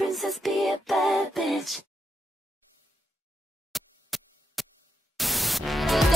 princess, be a bad bitch.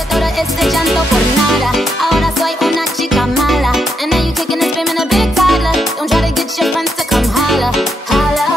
Todo este llanto por nada. Ahora soy una chica mala. And now you kicking and screaming a big toddler. Don't try to get your friends to come holla, holla.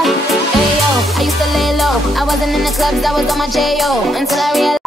Hey yo, I used to lay low. I wasn't in the clubs, I was on my J.O. Until I realized.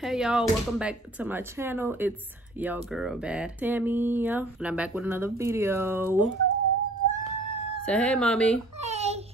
Hey y'all, welcome back to my channel. It's y'all girl bad Tammy. And I'm back with another video. Say hey mommy. Hey.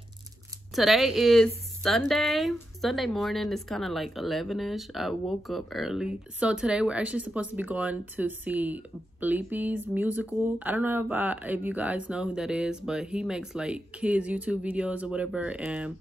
Today is Sunday. Sunday morning it's kind of like 11ish. I woke up early. So today we're actually supposed to be going to see Blippi's musical. I don't know if I if you guys know who that is, but he makes like kids YouTube videos or whatever and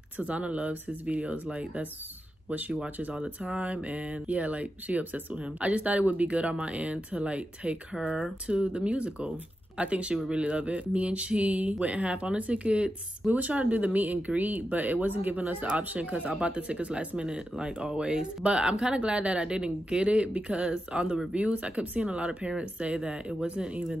Tazana loves his videos. Like that's what she watches all the time and yeah like she obsessed with him i just thought it would be good on my end to like take her to the musical I think she would really love it. Me and she went half on the tickets. We were trying to do the meet and greet, but it wasn't giving us the option because I bought the tickets last minute, like always. But I'm kind of glad that I didn't get it because on the reviews, I kept seeing a lot of parents say that it wasn't even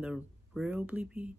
the real Blippi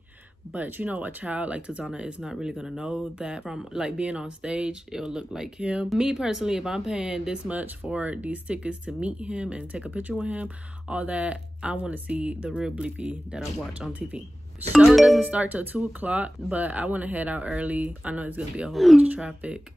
but you know a child like Tazana is not really gonna know that from like being on stage it'll look like him. Me personally if I'm paying this much for these tickets to meet him and take a picture with him all that I want to see the real Blippi that I watch on TV show doesn't start till two o'clock but I want to head out early. I know it's gonna be a whole bunch of traffic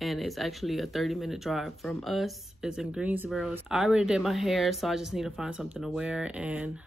and it's actually a 30 minute drive from us. It's in Greensboro. I already did my hair so I just need to find something to wear and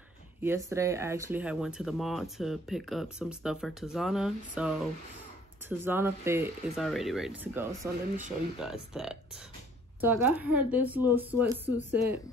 yesterday i actually had went to the mall to pick up some stuff for tazana so tazana fit is already ready to go. So let me show you guys that. So i got her this little sweatsuit set.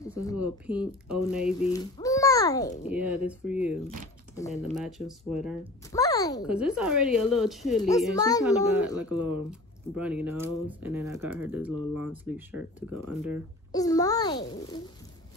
This is a little pink old navy. Mine. yeah this for you. And then the matching sweater. Mine. because it's already a little chilly That's and she kind of got like a little runny nose. And then i got her this little long sleeve shirt to go under. It's mine.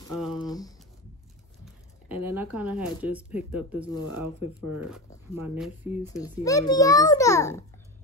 um and then I kind of had just picked up this little outfit for my nephew since he Baby Yoda.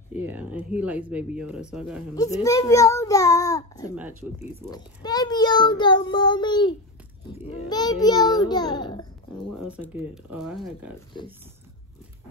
Yeah, and he likes Baby Yoda, so I got him It's this Baby Yoda. to match with these little. Baby Yoda, mommy. Yeah, Baby Yoda. And what else I get? Oh, I had got this.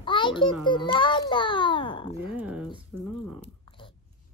I get the Nana. Nana. Yeah, it's for Nana.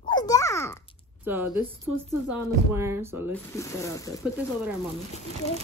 What's that? So this twist Tazana's wearing, so let's keep that out there. Put this over there, mama. Okay.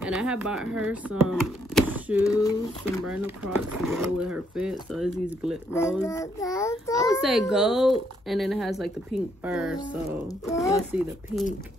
And I had bought her some shoes, some brand new Crocs to go with her fit. So it's these glit rose. I would say gold, and then it has like the pink fur. So let's see, the pink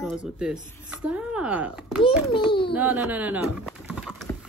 goes with this. Stop. Give me. No, no, no, no, no.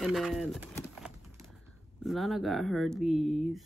And then Nana got her these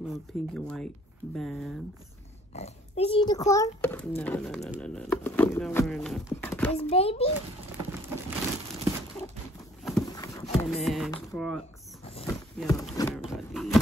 little pink and white bands. Is he the car? No, no, no, no, no, no. You're not wearing that. It's baby. And then Crocs. Yeah, I'm caring about these.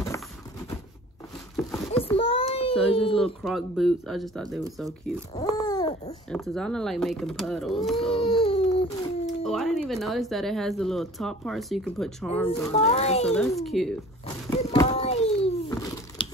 It's mine. So it's just little Croc boots. I just thought they were so cute. Uh, And Tazana like making puddles, so. mm. Oh, I didn't even notice that it has the little top part so you can put charms on there. So that's cute. It's mine.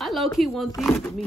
I low key want these for me.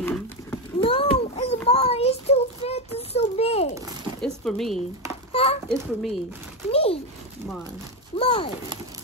No, it's mine. It's too fat. It's so big. It's for me. Huh? It's for me. Me. Mine. Mine.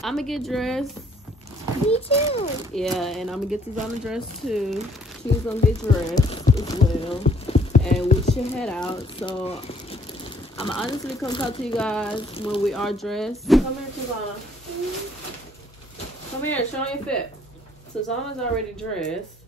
I'm gonna get dressed. Me too. Yeah, and I'm gonna get Tazana dressed too. She's gonna get dressed as well. And we should head out. So I'm gonna honestly come talk to you guys when we are dressed. Come here, Tazana. Come here, show your fit. Tazana's already dressed.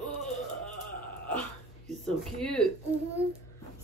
Ugh, You're so cute. Mm-hmm.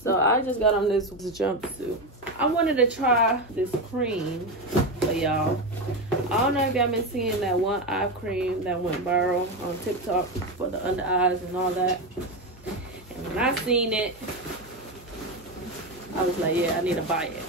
So I just got on this jumpsuit. I wanted to try this cream for y'all. I don't know if y'all been seeing that one eye cream that went viral on TikTok for the under eyes and all that. And when I seen it, I was like, yeah, I need to buy it.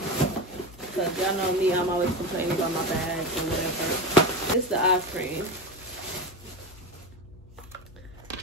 Cause y'all know me, I'm always complaining about my bags or whatever. It's the eye cream.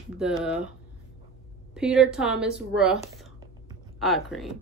The Peter Thomas Roth eye cream.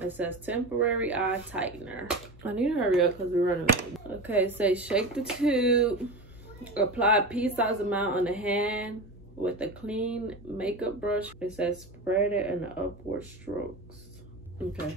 It says temporary eye tightener. I need to hurry up because we're running late. Okay, say shake the tube. Apply a pea-sized amount on the hand with a clean makeup brush. It says spread it in upward strokes. Okay,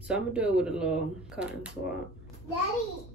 so I'm gonna do it with a little cotton swab. Daddy.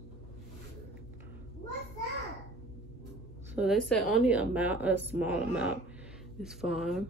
What's up? So they said only amount, a small amount is fine.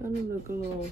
Kind of look a little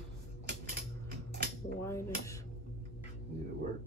whitish. Need it work?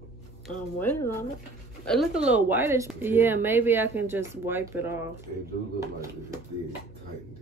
I'm waiting on it. It look a little whitish. Yeah, maybe I can just wipe it off. It do look like it did, tightened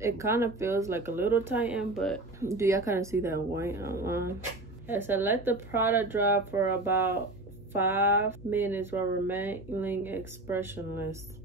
it. It kind of feels like a little tightened, but do y'all kind of see that white outline? Yeah, so let the product dry for about five minutes while remaining expressionless.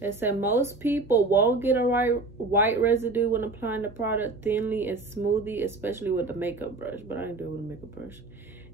It said most people won't get a white residue when applying the product thinly and smoothly, especially with the makeup brush. But I ain't doing it with a makeup brush.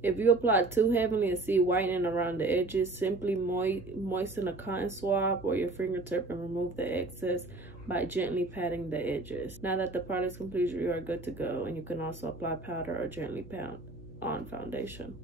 If you apply too heavily and see whitening around the edges, simply mo moisten a cotton swab or your fingertip and remove the excess by gently patting the edges. Now that the product is complete, you are good to go. And you can also apply powder or gently pound on foundation.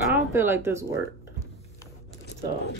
I don't feel like this worked. So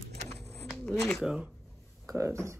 let me go. Cause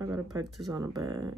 I gotta pack this on a bag.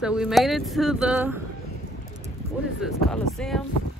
So we made it to the what is this, Coliseum?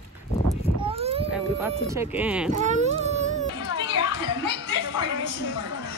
And we're about to check in.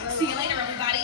See you later, everybody.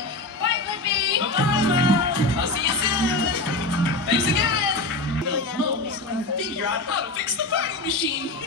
Figure out how to fix the party machine.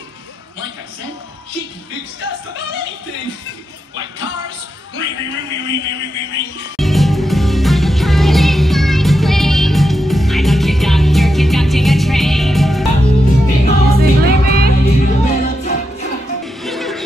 Like I said, she can fix just about anything. like cars. Ring, ring, ring, ring, ring, ring, ring.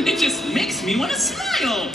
It just makes me want to smile.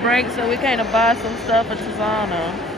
Break, so we came to buy some stuff at Tizana.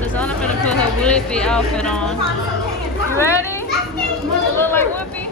Tizana finna put her Blippi outfit on. You ready? Does it look like Whoopi?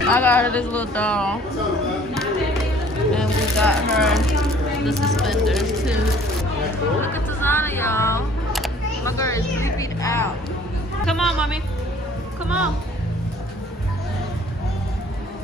I got her this little doll. And we got her the suspenders too. Look at Tizana, y'all. My girl is Blippied out. Come on, mommy. Come on.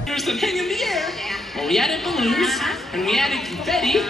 There's some hang in the air. Well, we added balloons and we added confetti.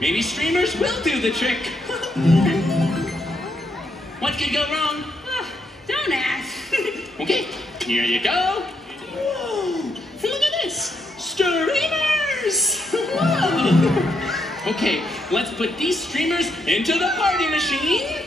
Maybe streamers will do the trick. what could go wrong? Okay, let's put these streamers into the party machine.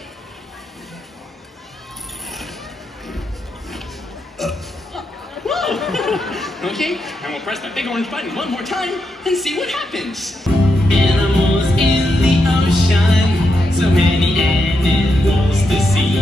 Okay, and we'll press that big orange button one more time and see what happens. Animals in the ocean, so many animals to see.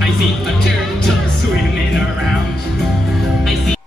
I see a turtle swimming around.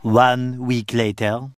One week later.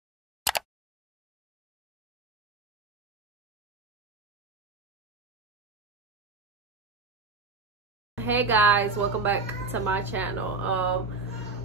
Hey guys welcome back to my channel um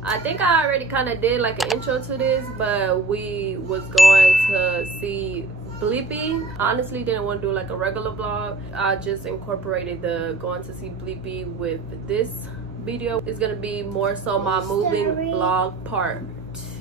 i think i already kind of did like an intro to this but we was going to see Blippi Honestly, didn't want to do like a regular vlog. I just incorporated the going to see Blippi with this video. It's gonna be more so my moving vlog part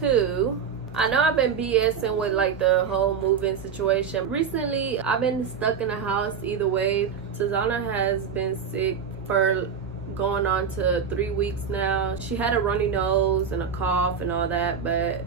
two. I know I've been BSing with like the whole moving situation. Recently, I've been stuck in the house either way. Tizana has been sick for going on to three weeks now. She had a runny nose and a cough and all that, but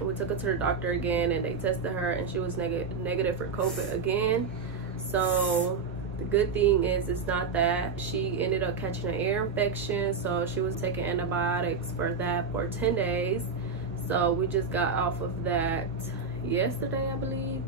we took her to the doctor again and they tested her and she was neg negative for COVID again. So the good thing is it's not that. She ended up catching an ear infection, so she was taking antibiotics for that for 10 days. So we just got off of that yesterday, I believe.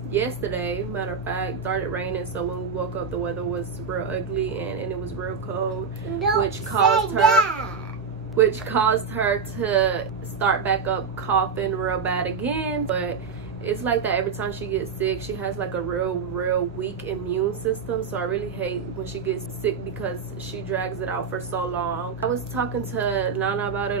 Yesterday matter of fact started raining so when we woke up the weather was real ugly and, and it was real cold Don't which caused her that. which caused her to start back up coughing real bad again but it's like that every time she gets sick she has like a real real weak immune system so i really hate when she gets sick because she drags it out for so long i was talking to nana about it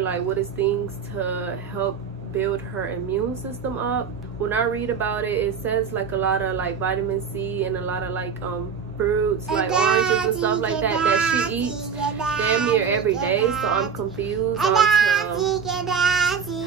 like what is things to help build her immune system up. When i read about it it says like a lot of like vitamin c and a lot of like um fruits like oranges and stuff like that that she eats damn near every day. So i'm confused on to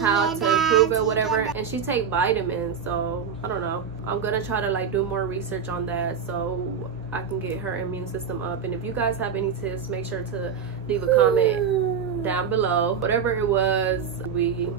how to improve it whatever. and she take vitamins so i don't know. I'm gonna try to like do more research on that so i can get her immune system up. And if you guys have any tips make sure to leave a comment down below. Whatever it was we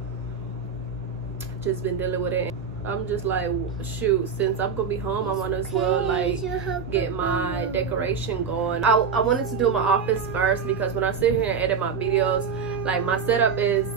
just been dealing with it. I'm just like shoot since i'm gonna be home i want as well like get my decoration going. I, I wanted to do my office first because when i sit here and edit my videos like my setup is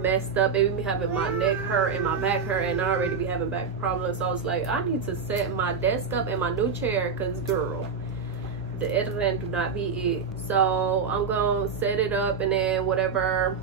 messed up. It be having my neck hurt and my back hurt and i already be having back problems. So i was like i need to set my desk up and my new chair because girl the editing do not be it. So i'm gonna set it up and then whatever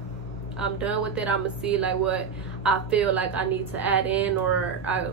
i'm done with it i'm gonna see like what i feel like i need to add in or i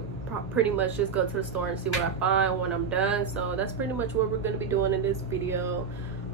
pretty much just go to the store and see what i find when i'm done. So that's pretty much what we're gonna be doing in this video.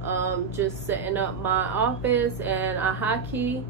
Um just setting up my office and i high key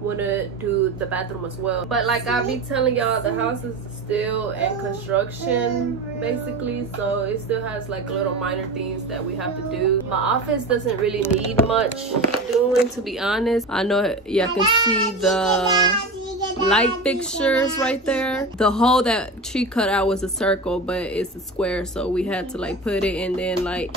want to do the bathroom as well. But like i be telling y'all the house is still in construction basically. So it still has like little minor things that we have to do. My office doesn't really need much doing to be honest. I know y'all can see the light fixtures right there. The hole that she cut out was a circle but it's a square so we had to like put it and then like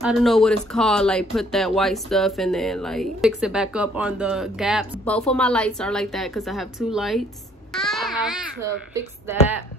i don't know what it's called like put that white stuff and then like fix it back up on the gaps. Both of my lights are like that because i have two lights. I have to fix that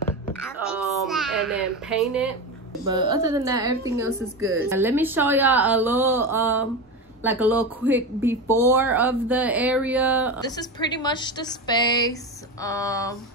um and then paint it. But other than that everything else is good. Let me show y'all a little um like a little quick before of the area. This is pretty much the space um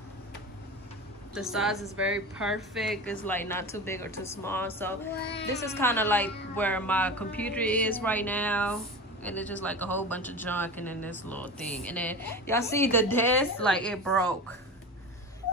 the size is very perfect. It's like not too big or too small. So this is kind of like where my computer is right now. And it's just like a whole bunch of junk and then this little thing. And then y'all see the desk? Like it broke.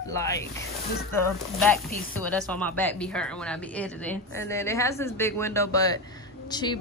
Like just the back piece to it. That's why my back be hurting when i be editing. And then it has this big window but cheap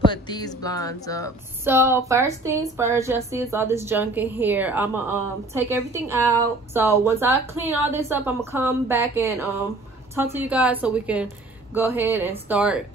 put these blinds up. So first things first you'll see it's all this junk in here. I'm gonna um take everything out. So once i clean all this up i'm gonna come back and um talk to you guys so we can go ahead and start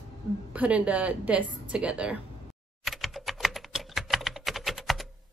putting the desk together.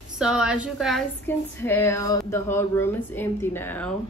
So as you guys can tell the whole room is empty now.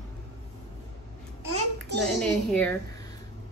Nothing in here.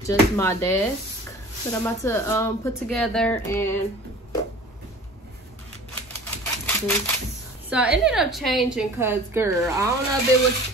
Just my desk that i'm about to um put together and this so i ended up changing because girl i don't know if it was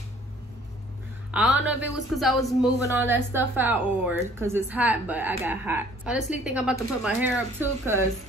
I don't know if it was because I was moving all that stuff out or because it's hot, but I got hot. Honestly think I'm about to put my hair up too because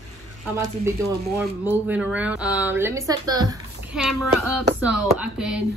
I'm about to be doing more moving around. Um, let me set the camera up so I can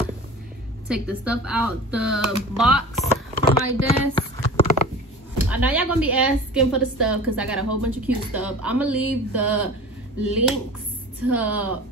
take the stuff out the box from my desk. I know y'all gonna be asking for the stuff because I got a whole bunch of cute stuff. I'm gonna leave the links to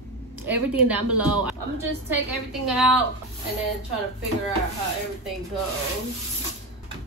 everything down below. I'm gonna just take everything out and then try to figure out how everything goes.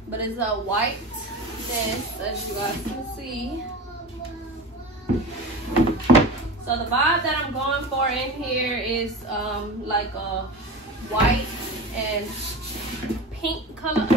But it's a white desk as you guys can see. So the vibe that I'm going for in here is um, like a white and pink color,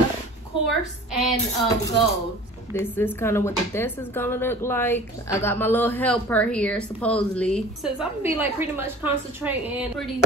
course, and um, gold. This is kind of what the desk is gonna look like. I got my little helper here, supposedly. Since I'm gonna be like pretty much concentrating pretty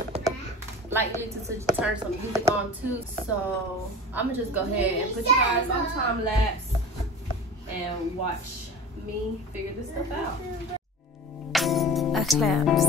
lightly to, to turn some music on too. So I'm gonna just go ahead and put you guys on time lapse and watch me figure this stuff out. a claps.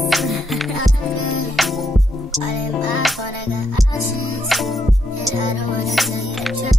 Baby,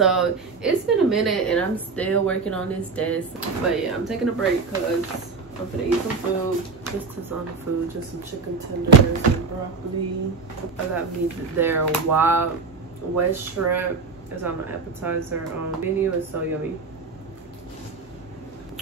so it's been a minute and I'm still working on this desk. But yeah, I'm taking a break because I'm gonna eat some food. Just Tizana food, just some chicken tenders and broccoli. I got me their wild west shrimp as on my appetizer um, menu. It's so yummy.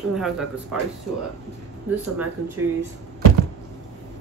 And it has like a spice to it. This is mac and cheese.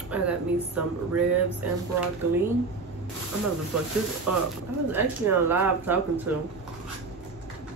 I got me some ribs and broccoli. I'm gonna fuck this up. I was actually on live talking to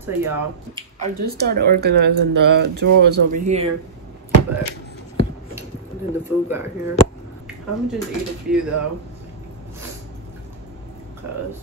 to y'all. I just started organizing the drawers over here, but then the food got here. I'm just eat a few though, cause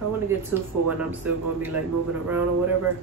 I want to get too full and I'm still gonna be like moving around or whatever.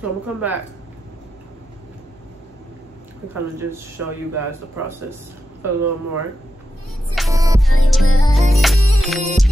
So I'm gonna come back and kind of just show you guys the process a little more. So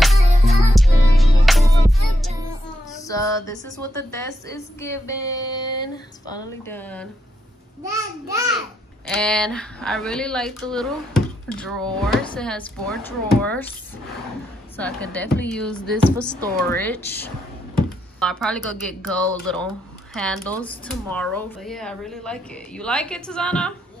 I'll probably go get gold little handles tomorrow. But yeah, I really like it. You like it, Tizana? Yeah.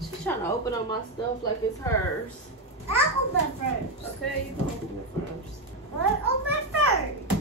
She's trying to open up my stuff like it's hers. I'll open first. Okay, you can open it first. What open first?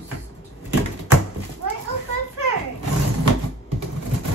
What open first?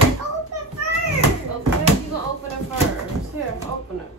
What open first? Okay, you gonna open it first. Here, open it.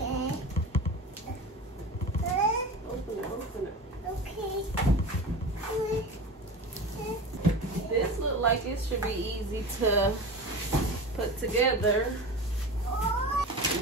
Okay. Open it, open it. okay. This look like it should be easy to put together.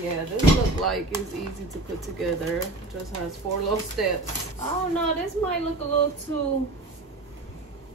Yeah, this look like it's easy to put together. Just has four little steps. Oh no, this might look a little too,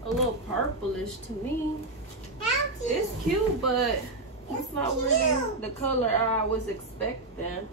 a little purplish to me. It's cute, but it's not really the color I was expecting.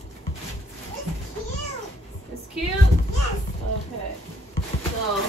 It's cute. It's cute? Yes. Okay. So.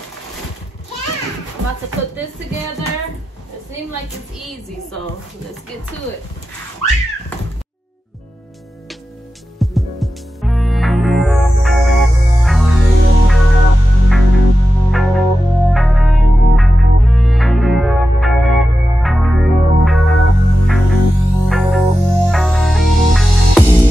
I'm about to put this together. It seems like it's easy, so let's get to it.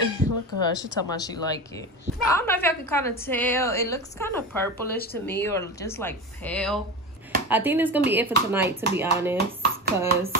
Like, look at her. She talking about she like it. I don't know if y'all can kind of tell. It looks kind of purplish to me or just like pale. I think that's going to be it for tonight, to be honest. Because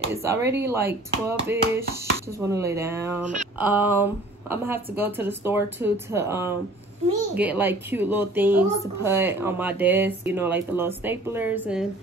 it's already like 12-ish. Just want to lay down. Um, I'm going to have to go to the store, too, to um Me. get like cute little things to put on my desk. You know, like the little staplers and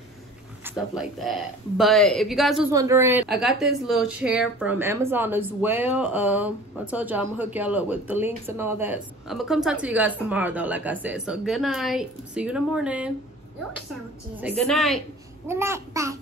stuff like that but if you guys was wondering i got this little chair from amazon as well um i told y'all i'm gonna hook y'all up with the links and all that i'm gonna come talk to you guys tomorrow though like i said so good night see you in the morning You sound just. say good night Good night. Bye.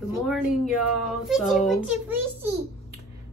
good morning y'all Fishy, so fishy, fishy.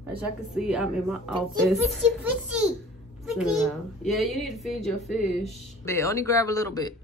as y'all can see i'm in my Fishy, office fishy, fishy. Fishy. Yeah. yeah you need to feed your fish but only grab a little bit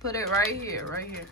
put it right here right here.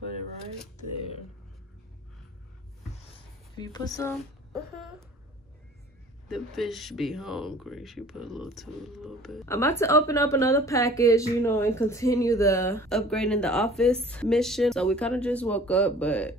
Put it right there. You put some? The fish be hungry. She put a little too, a little bit. I'm about to open up another package, you know, and continue the upgrading the office mission. So we kind of just woke up, but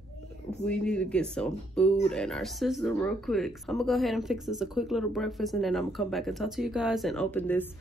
we need to get some food and our sister real quick. I'm gonna go ahead and fix this a quick little breakfast and then I'm gonna come back and talk to you guys and open this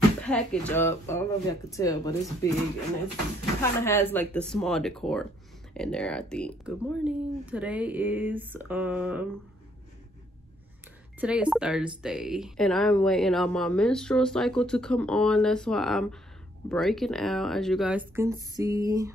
package up. I don't know if y'all could tell, but it's big and it kind of has like the small decor in there, I think. Good morning. Today is, um, today is Thursday and I'm waiting on my menstrual cycle to come on. That's why I'm breaking out as you guys can see.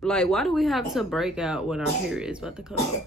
Like, why do we have to break out when our period is about to come?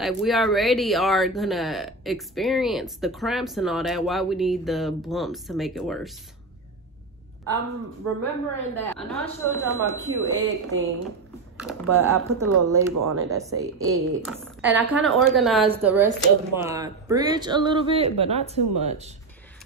Like, we already are gonna experience the cramps and all that. Why we need the bumps to make it worse? I'm remembering that, I know I showed y'all my cute egg thing, but I put the little label on it that say eggs. And I kind of organized the rest of my fridge a little bit, but not too much.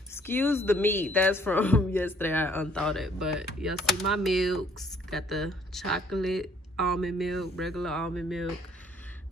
Excuse the meat, that's from yesterday, I unthought it. But y'all see my milks, got the chocolate almond milk, regular almond milk,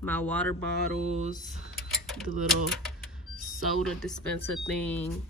my water bottles, the little soda dispenser thing.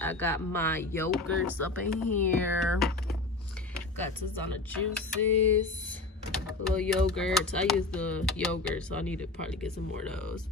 I got my yogurts up in here. Got Tizana juices, little yogurts. I use the yogurt, so I need to probably get some more of those.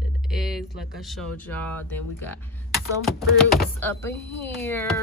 Then the eggs, like I showed y'all. Then we got some fruits up in here.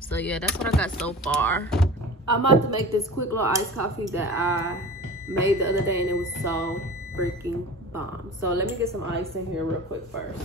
So yeah, that's what I got so far. I'm about to make this quick little iced coffee that I made the other day and it was so freaking bomb. So let me get some ice in here real quick first.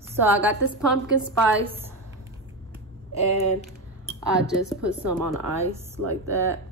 So I got this pumpkin spice and I just put some on ice like that.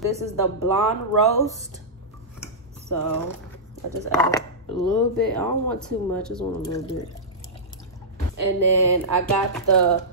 This is the blonde roast. So I just add a little bit. I don't want too much, I just want a little bit. And then I got the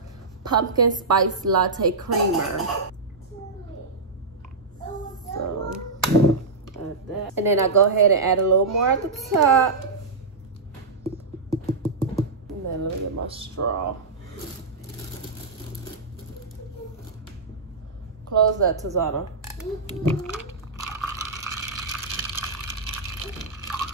pumpkin spice latte creamer. That. And then I go ahead and add a little more at the top. And then let me get my straw. Close that, Tazana.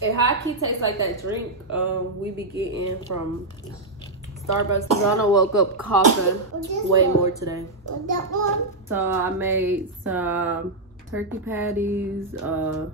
It high key tastes like that drink um, we be getting from Starbucks. Tazana woke up coughing way more today. That one? So I made some turkey patties, uh,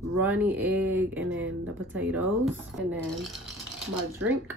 runny egg, and then the potatoes, and then my drink.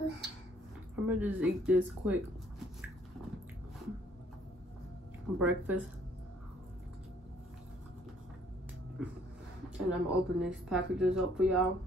I'm gonna just eat this quick breakfast. And I'm gonna open these packages up for y'all.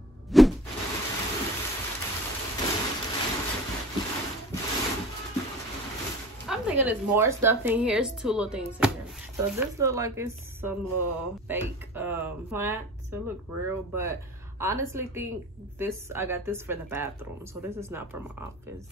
Thinking there's more stuff in here. It's two little things in here. So this look like it's some little fake um, plants. It look real, but honestly think this, I got this for the bathroom. So this is not for my office.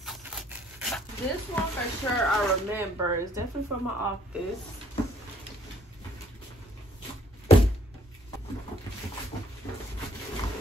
This one for sure I remember. It's definitely from my office.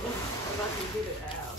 If I get it out.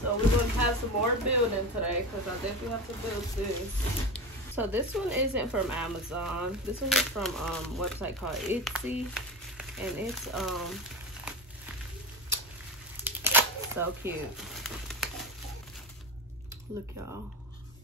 So we're going to have some more building today because I definitely have to build this. So this one isn't from Amazon. This one is from um website called Etsy. And it's um so cute. Look y'all.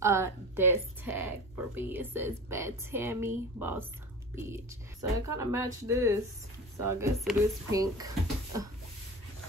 Uh desk tag for me. It says Bad Tammy Boss Bitch. So it kind of matched this. So I guess it is pink.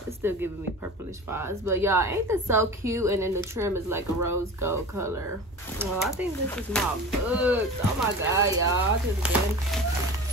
It's still giving me purplish vibes. But y'all, ain't this so cute? And then the trim is like a rose gold color. Oh, I think this is my books. Oh my god, y'all. Just been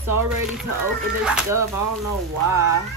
so ready to open this stuff. I don't know why.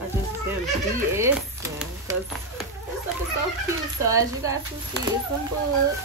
I just been BSing. Because this stuff is so cute. So as you guys can see, it's some books.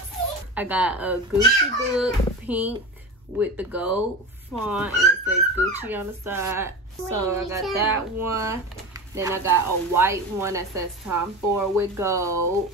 I got a Gucci book, pink, with the gold font. And it says Gucci on the side. So I got that one. Then I got a white one that says Tom Ford with gold.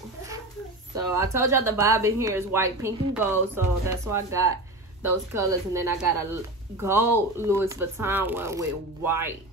So I told y'all the vibe in here is white, pink, and gold. So that's why I got those colors. And then I got a gold Louis Vuitton one with white.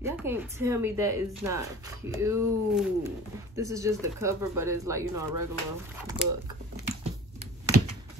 Y'all can't tell me that is not cute. This is just the cover but it's like you know a regular book.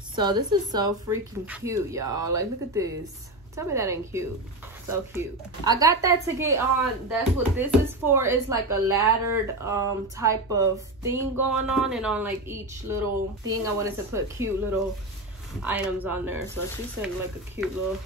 So this is so freaking cute y'all. Like look at this. Tell me that ain't cute so cute. I got that to get on. That's what this is for. It's like a laddered um type of thing going on and on like each little thing i wanted to put cute little items on there. So she sent like a cute little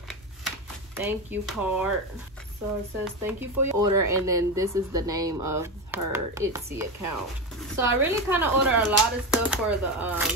thank you card. So it says thank you for your order and then this is the name of her etsy account. So i really kind of order a lot of stuff for the um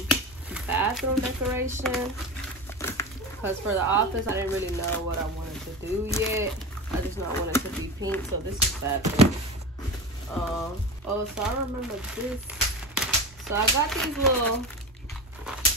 bathroom decoration because for the office i didn't really know what i wanted to do yet i just not wanted to be pink so this is bathroom uh, oh so i remember this so i got these little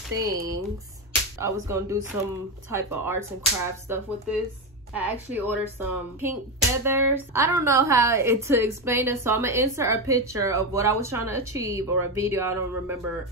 things i was gonna do some type of arts and crafts stuff with this I actually ordered some pink feathers. I don't know how it, to explain it, so I'm gonna insert a picture of what I was trying to achieve or a video. I don't remember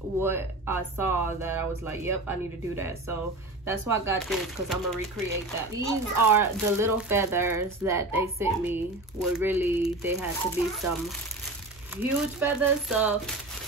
what I saw that I was like, yep, I need to do that. So that's why I got this because I'm gonna recreate that. These are the little feathers that they sent me. Well, really, they had to be some huge feathers. So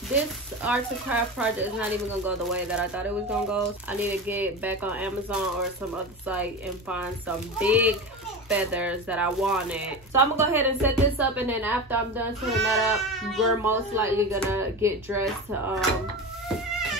this arts and craft project is not even gonna go the way that I thought it was gonna go. I need to get back on Amazon or some other site and find some big feathers that I wanted. So I'm gonna go ahead and set this up and then after I'm done setting that up, we're most likely gonna get dressed to um,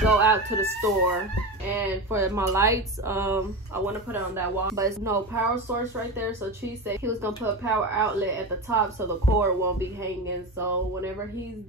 go out to the store. And for my lights, um, I wanna put it on that wall, but it's no power source right there. So Chi said he was gonna put a power outlet at the top so the cord won't be hanging. So whenever he's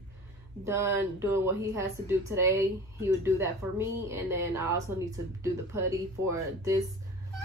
done doing what he has to do today, he would do that for me. And then I also need to do the putty for this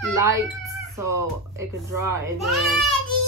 light so it can dry and then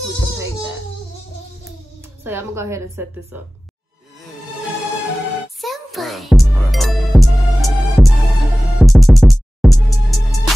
we can paint that. So yeah, I'm gonna go ahead and set this up.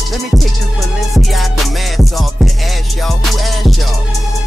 Let me take this Balenciaga mask off the ass, y'all. Who asked y'all?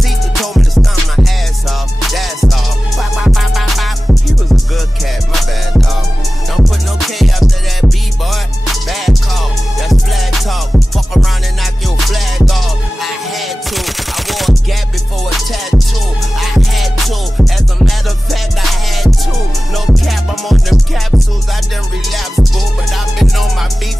Caesar told me to stomp my ass off. That's all.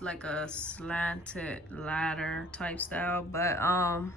Like a slanted ladder type style, but um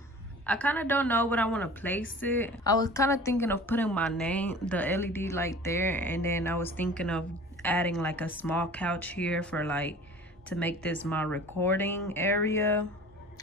I kind of don't know what I want to place it. I was kind of thinking of putting my name, the LED light there, and then I was thinking of adding like a small couch here for like to make this my recording area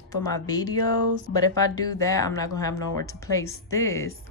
for my videos. But if I do that, I'm not gonna have nowhere to place this.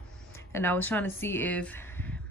And I was trying to see if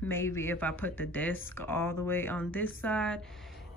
maybe if I put the desk all the way on this side,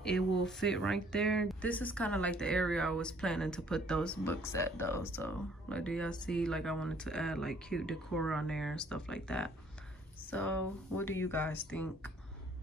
it will fit right there. This is kind of like the area I was planning to put those books at though. So like, do y'all see? Like I wanted to add like cute decor on there and stuff like that. So what do you guys think?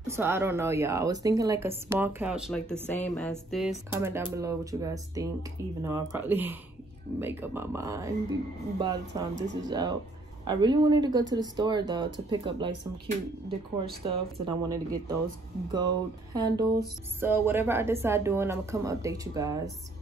So I don't know y'all. I was thinking like a small couch like the same as this. Comment down below what you guys think. Even though I'll probably make up my mind by the time this is out. I really wanted to go to the store though to pick up like some cute decor stuff and I wanted to get those gold handles. So whatever I decide doing, I'm gonna come update you guys.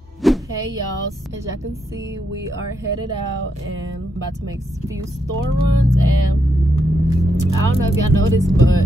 Hey y'all, as y'all can see, we are headed out and about to make a few store runs and I don't know if y'all noticed, but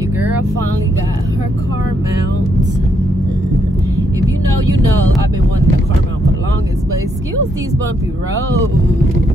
your girl finally got her car mount. If you know, you know, I've been wanting a car mount for the longest, but excuse these bumpy roads.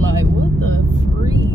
Like, what the freak?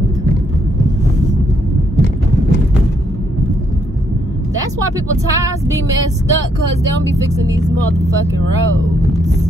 That's why people tires be messed up, cause they don't be fixing these motherfucking roads.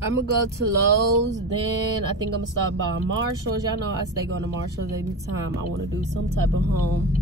I'm gonna go to Lowe's, then I think I'm gonna stop by Marshalls. Y'all know I stay going to Marshalls anytime I wanna do some type of home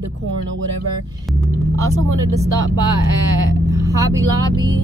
decor or whatever. I Also wanted to stop by at Hobby Lobby,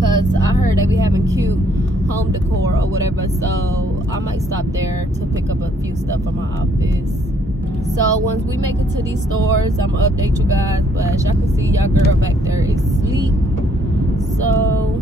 cause I heard they be having cute home decor or whatever. So I might stop there to pick up a few stuff for my office. So once we make it to these stores, I'm gonna update you guys. But as y'all can see, y'all girl back there is asleep. So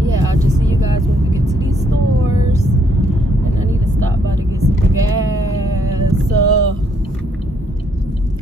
yeah, I'll just see you guys when we get to these stores. And I need to stop by to get some gas. Uh,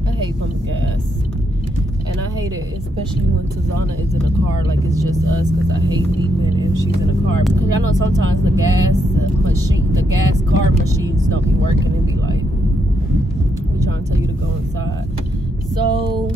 I hate pumping gas. And I hate it, especially when Tazana is in a car, like it's just us, because I hate leaving if she's in a car. Because y'all know sometimes the gas machine, the gas car machines don't be working and be like, we trying to tell you to go inside. So,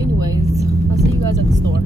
anyways, I'll see you guys at the store.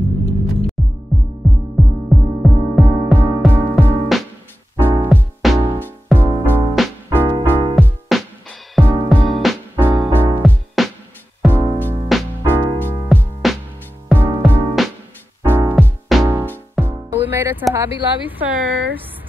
To Hobby Lobby first.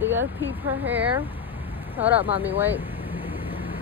You guys peep her hair? Hold up, mommy, wait.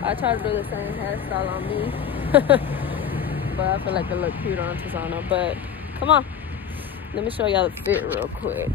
I try to do the same hairstyle on me. but I feel like it look cute on Tazana. But come on. Let me show y'all the fit real quick.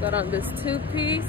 Got on this two-piece,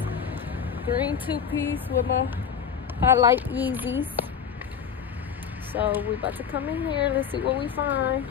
green two-piece with my highlight Yeezys. So we about to come in here. Let's see what we find.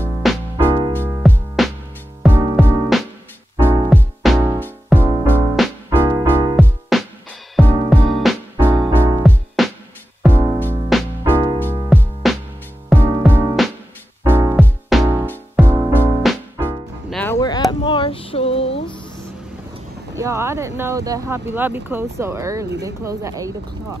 That Hobby Lobby closed so early. They closed at 8 o'clock.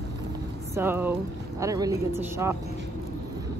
So, I didn't really get to shop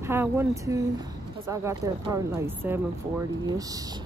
how I wanted to. Because I got there probably like 7.40ish.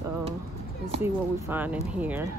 So, let's see what we find in here.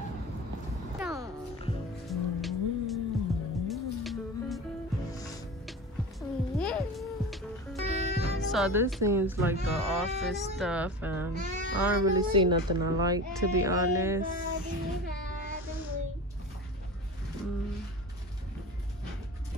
So this seems like the office stuff and I don't really see nothing I like to be honest.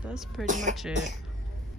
That's pretty much it.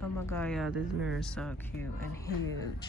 Oh my god, yeah, this mirror is so cute and huge.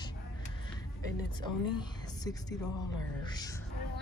And it's only $60.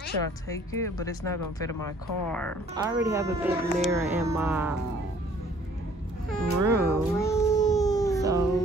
Should I take it? But it's not gonna fit in my car. I already have a big mirror in my room. So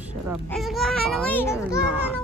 should I buy it or not?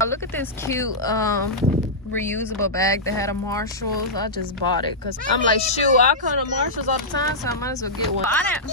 Oh, look at this cute um reusable bag that had a Marshalls. I just bought it because I'm like, shoot, I come to Marshalls all the time, so I might as well get one. I didn't.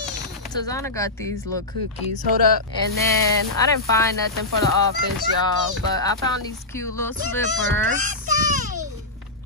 Tazana got these little cookies. Hold up. And then I didn't find nothing for the office, y'all, but I found these cute little slippers.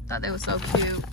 Thought they were so cute.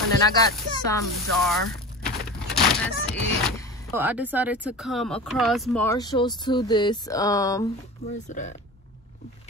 And then I got some jar. That's it. So I decided to come across Marshalls to this, um, where is it at?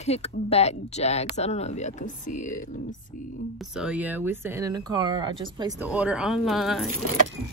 Kickback Jacks. I don't know if y'all can see it. Let me see. So yeah, we're sitting in the car. I just placed the order online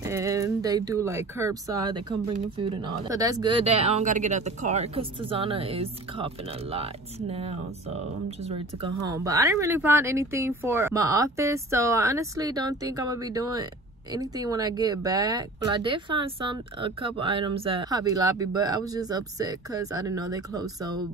and they do like curbside. They come bring your food and all that. So that's good that I don't gotta get out the car because Tazana is coughing a lot now. So I'm just ready to go home. But I didn't really find anything for my office. So I honestly don't think I'm gonna be doing anything when I get back. Well, I did find some, a couple items at Hobby Lobby, but I was just upset because I didn't know they closed so,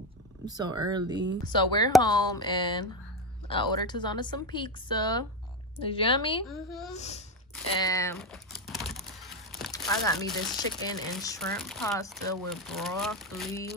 so early. So we're home and I ordered Tazana some pizza. It's yummy. Mm-hmm. And I got me this chicken and shrimp pasta with broccoli.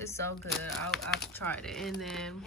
It's so good. I, I've tried it. And then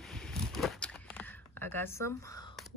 I got some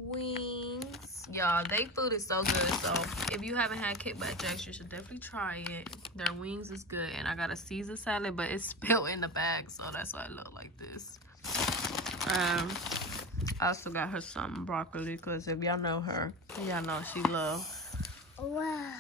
wings. Y'all, they food is so good. So if you haven't had Kickback Jacks, you should definitely try it. Their wings is good. And I got a Caesar salad, but it's spilled in the bag. So that's why it look like this. Um, I also got her some broccoli because if y'all know her, y'all know she love Wow.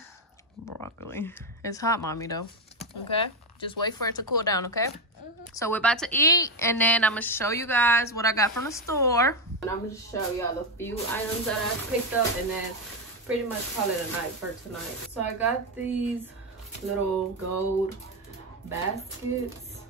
broccoli. It's hot, mommy, though. Okay? Just wait for it to cool down, okay? Mm-hmm. So we're about to eat, and then I'm to show you guys what I got from the store. And I'm to show y'all the few items that I picked up, and then pretty much call it a night for tonight. So I got these little gold baskets,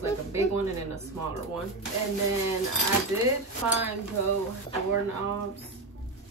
like a big one and then a smaller one. And then I did find gold doorknobs,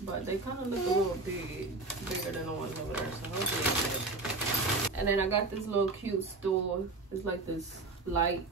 but they kind of look a little big, bigger than the ones over there. So hopefully. And then I got this little cute stool. It's like this light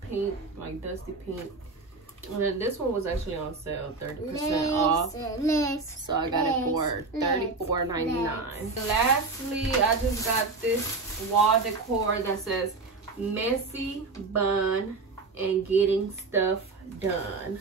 pink, like dusty pink. And then this one was actually on sale, 30% off. Let's, So I got it for thirty-four ninety-nine. Lastly, I just got this wall decor that says messy bun and getting stuff done.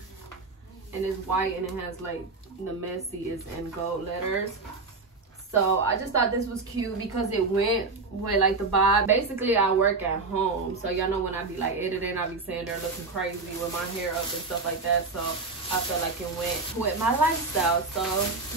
And it's white and it has like the messy is in gold letters. So I just thought this was cute because it went with like the vibe. Basically, I work at home. So y'all know when I be like editing, I be sitting they're looking crazy with my hair up and stuff like that. So I felt like it went with my lifestyle. So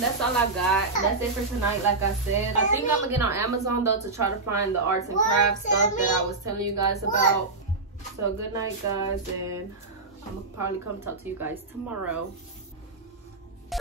that's all I got. That's it for tonight, like I said. I think I'm gonna get on Amazon though to try to find the arts and crafts stuff that I was telling you guys about. So good night, guys. And I'm gonna probably come talk to you guys tomorrow.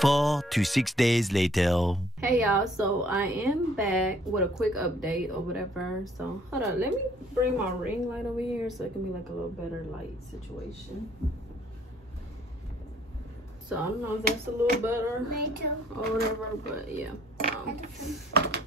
Four to six days later. Hey y'all, so I am back with a quick update or whatever. So hold on, let me bring my ring light over here so it can be like a little better light situation. So I don't know if that's a little better or whatever, but yeah. Um,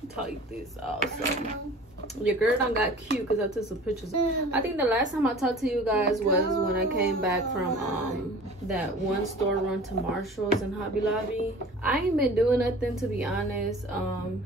type this out. So your girl done got cute because I took some pictures. I think the last time I talked to you guys was when I came back from um that one store run to Marshalls and Hobby Lobby. I ain't been doing nothing to be honest. Um,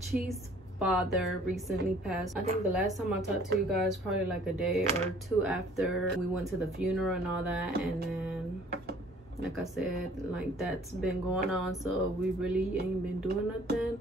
Cheese father recently passed. I think the last time I talked to you guys probably like a day or two after we went to the funeral and all that, and then like I said, like that's been going on. So we really ain't been doing nothing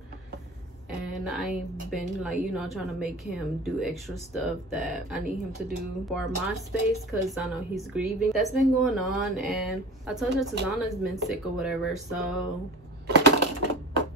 and I ain't been like you know trying to make him do extra stuff that I need him to do for my space because I know he's grieving. That's been going on, and I told you Tazana's been sick or whatever. So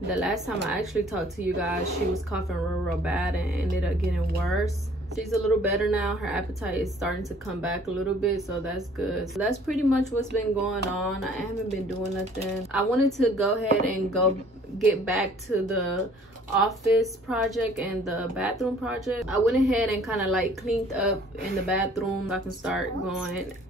the last time I actually talked to you guys, she was coughing real real bad and ended up getting worse. She's a little better now. Her appetite is starting to come back a little bit, so that's good. So that's pretty much what's been going on. I haven't been doing nothing. I wanted to go ahead and go get back to the office project and the bathroom project i went ahead and kind of like cleaned up in the bathroom i can start going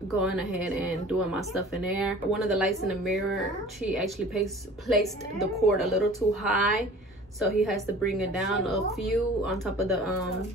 going ahead and doing my stuff in there one of the lights in the mirror she actually placed placed the cord a little too high so he has to bring it down a few on top of the um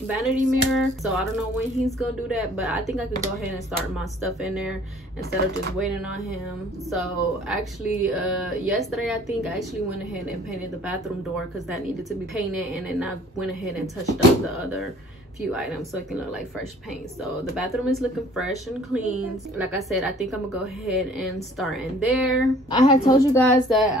vanity mirror so i don't know when he's gonna do that but i think i could go ahead and start my stuff in there instead of just waiting on him. So actually uh yesterday i think i actually went ahead and painted the bathroom door because that needed to be painted and then i went ahead and touched up the other few items so it can look like fresh paint. So the bathroom is looking fresh and clean. Like i said i think i'm gonna go ahead and start in there. I had told you guys that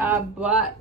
i bought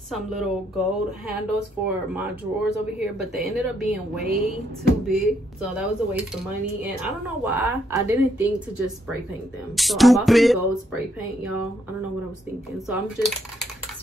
some little gold handles for my drawers over here but they ended up being way too big. So that was a waste of money. And i don't know why i didn't think to just spray paint them. So i bought some gold spray paint y'all. I don't know what i was thinking. So i'm just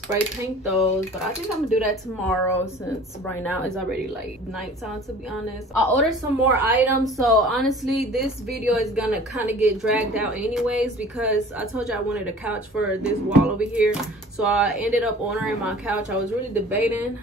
spray paint those but i think i'm gonna do that tomorrow since right now it's already like nighttime to be honest. I ordered some more items so honestly this video is gonna kind of get dragged out anyways because i told you i wanted a couch for this wall over here. So i ended up ordering my couch. I was really debating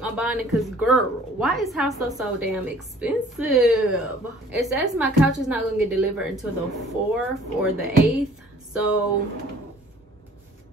on buying it because girl why is house stuff so damn expensive? It says my couch is not gonna get delivered until the 4th or the 8th so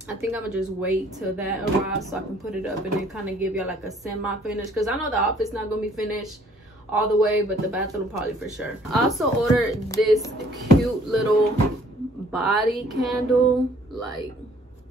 I think I'm gonna just wait till that arrives so I can put it up and then kind of give y'all like a semi-finish because I know the office not gonna be finished all the way but the bathroom probably for sure. I also ordered this cute little body candle like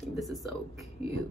this is so cute.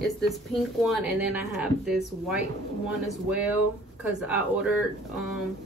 It's this pink one and then I have this white one as well because I ordered um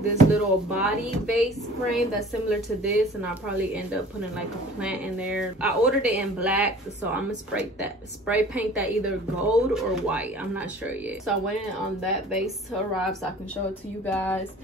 this little body base frame that's similar to this and I'll probably end up putting like a plant in there. I ordered it in black so I'm gonna spray that spray paint that either gold or white. I'm not sure yet. So I went in on that base to arrive so I can show it to you guys.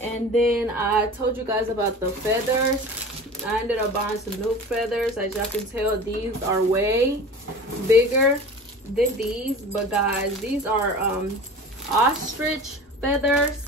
And then I told you guys about the feathers. I ended up buying some new feathers. As y'all can tell, these are way bigger than these. But guys, these are um ostrich feathers.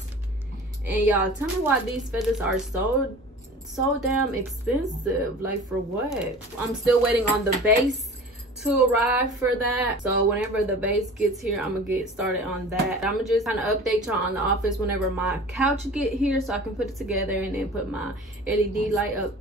And y'all tell me why these feathers are so so damn expensive. Like for what? I'm still waiting on the base to arrive for that. So whenever the base gets here i'm gonna get started on that. I'm gonna just kind of update y'all on the office whenever my couch get here so i can put it together and then put my led light up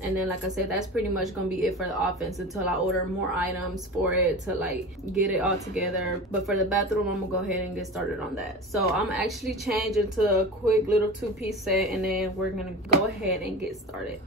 and then like i said that's pretty much gonna be it for the offense until i order more items for it to like get it all together. But for the bathroom i'm gonna go ahead and get started on that. So i'm actually changing to a quick little two-piece set and then we're gonna go ahead and get started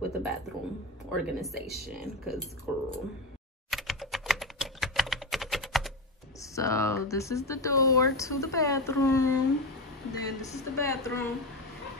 with the bathroom organization because girl. So this is the door to the bathroom. Then this is the bathroom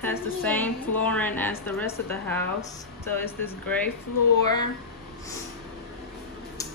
has the same flooring as the rest of the house. So it's this gray floor.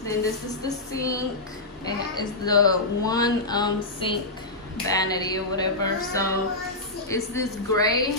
Then this is the sink. It's the one um, sink vanity or whatever. So it's this gray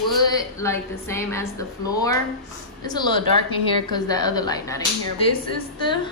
wood, like the same as the floor. It's a little dark in here because that other light not in here. This is the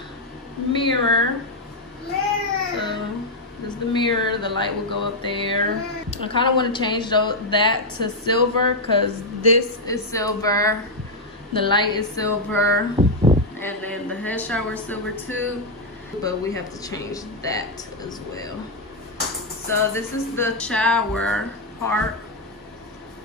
mirror. So is the mirror. The light will go up there. I kind of want to change though that to silver because this is silver. The light is silver. And then the head shower is silver too. But we have to change that as well. So this is the shower part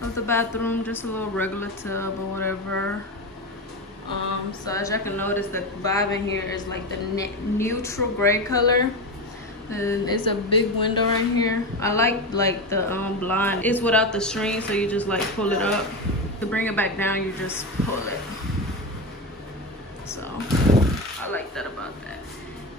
of the bathroom. Just a little regular tub or whatever. Um, so as y'all can notice, the vibe in here is like the neutral gray color and it's a big window right here. I like like the um blind. It's without the string so you just like pull it up. To bring it back down you just pull it. So i like that about that.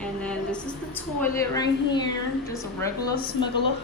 And then this is the toilet right here. Just a regular smuggler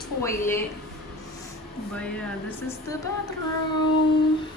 toilet. But yeah this is the bathroom.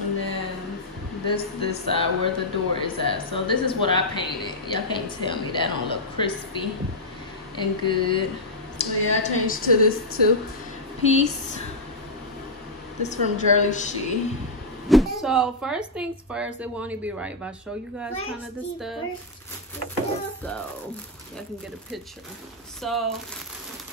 And then this this side where the door is at so this is what i painted y'all can't tell me that don't look crispy and good so yeah i changed to this two piece this from Jerry She. So first things first, it won't be right if I show you guys kind of the stuff. So y'all can get a picture. So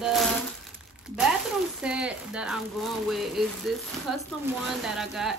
the bathroom set that I'm going with is this custom one that I got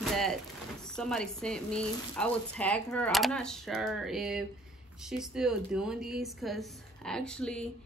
that somebody sent me. I will tag her. I'm not sure if she's still doing these because I actually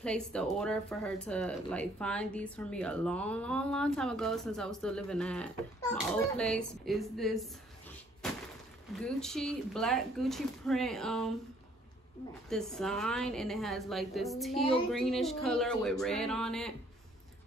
placed the order for her to like find these for me a long, long, long time ago since I was still living at my old place. Is this Gucci, black Gucci print um design and it has like this teal greenish color with red on it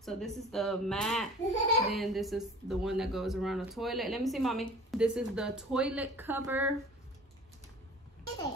so this is the mat. then this is the one that goes around the toilet. Let me see, mommy. This is the toilet cover.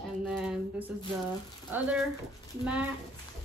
And then this is the other mat.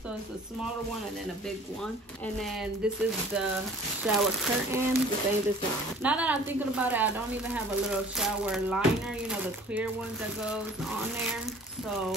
So it's a smaller one and then a big one. And then this is the shower curtain, the same design. Now that I'm thinking about it, I don't even have a little shower liner, you know, the clear ones that goes on there. So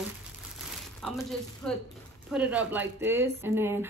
I'm gonna just put put it up like this and then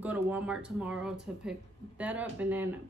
go to Walmart tomorrow to pick that up and then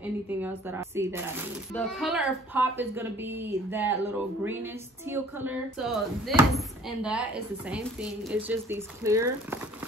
anything else that I see that I need. The color of pop is gonna be that little greenish teal color. So this and that is the same thing. It's just these clear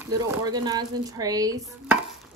little organizing trays.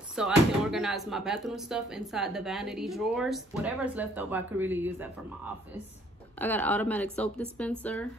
So I can organize my bathroom stuff inside the vanity drawers. Whatever's left over, I could really use that for my office. I got an automatic soap dispenser.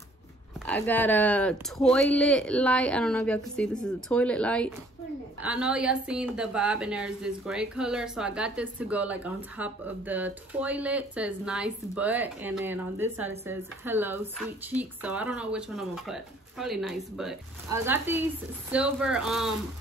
I got a toilet light. I don't know if y'all can see this is a toilet light. I know y'all seen the vibe and there's this gray color. So I got this to go like on top of the toilet. It says nice butt. And then on this side it says hello sweet cheeks. So I don't know which one I'm gonna put. Probably nice butt. I got these silver um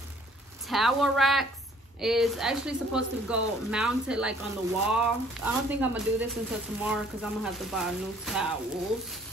towel racks. It's actually supposed to go mounted like on the wall. I don't think I'm gonna do this until tomorrow because I'm gonna have to buy new towels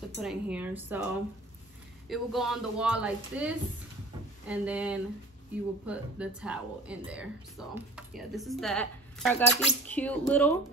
to put in here. So it will go on the wall like this and then you will put the towel in there. So yeah, this is that. I got these cute little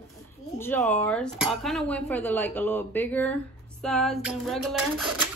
jars. I kind of went for the like a little bigger size than regular.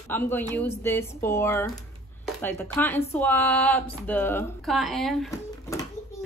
I'm gonna use this for like the cotton swabs, the cotton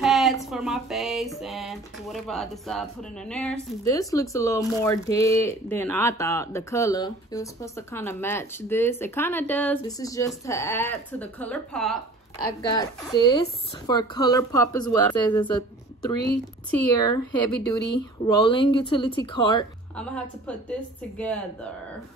pads for my face and whatever I decide to put in there. This looks a little more dead than I thought, the color. It was supposed to kind of match this. It kind of does. This is just to add to the color pop. I got this for color pop as well. It says it's a three tier heavy duty rolling utility cart. I'm gonna have to put this together.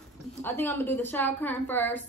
I think I'm gonna do the shower curtain first.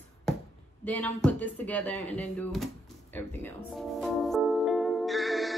Then I'm gonna put this together and then do everything else. What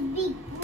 big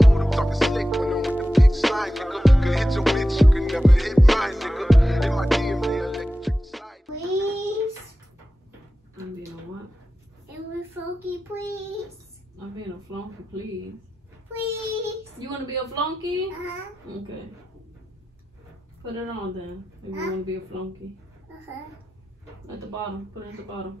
At the bottom. Put it at the bottom.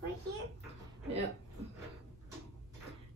Right here. Yep.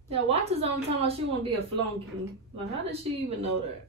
Yeah, watch is on time she want to be a flunky. Like, how did she even know that?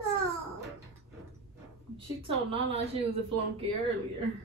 Oh. She told Nana she was a flunky earlier.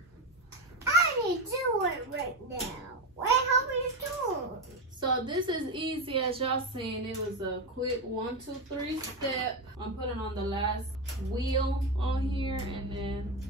I need to do it right now. Wait, how many stores? So this is easy as y'all seen. It was a quick one, two, three step. I'm putting on the last wheel on here and then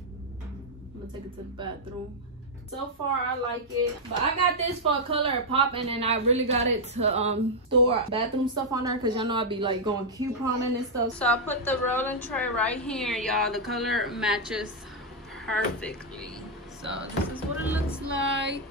I'm gonna take it to the bathroom. So far I like it. But I got this for color pop and then I really got it to um store bathroom stuff on there because y'all know I be like going couponing and stuff. So I put the rolling tray right here, y'all. The color matches perfectly. So this is what it looks like.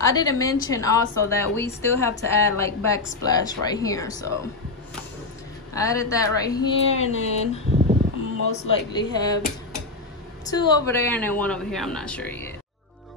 I didn't mention also that we still have to add like backsplash right here. So I added that right here and then most likely have two over there and then one over here. I'm not sure yet.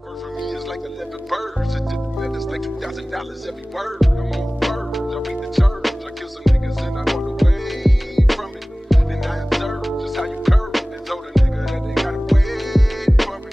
For me is like 11 birds. It's like $2,000 every word. I'm on the birds. I beat the church. I kill some niggas and I walk away from it. Then I observe just how you curve. And told a nigga that they gotta wait me.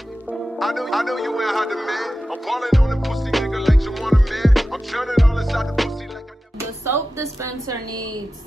I know, I know you ain't man. I'm on the pussy nigga like you want a man. I'm churning all inside the pussy like I The soap dispenser needs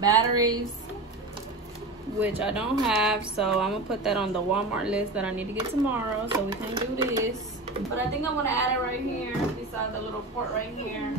batteries, which I don't have. So I'm gonna put that on the Walmart list that I need to get tomorrow. So we can do this. But I think I'm gonna add it right here beside the little port right here.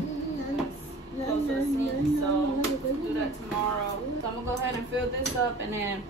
It's close to the sink, so do that tomorrow. So I'm gonna go ahead and fill this up and then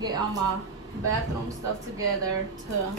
get all my bathroom stuff together to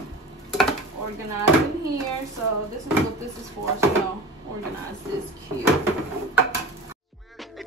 organize in here. So this is what this is for, so organize this cute. Hey,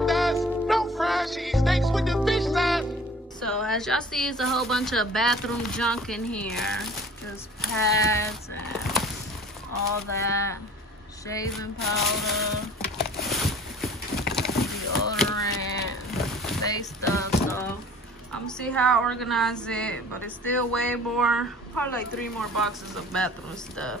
but it's still way more, probably like three more boxes of bathroom stuff.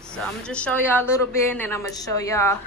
So I'm gonna just show y'all a little bit and then I'm gonna show y'all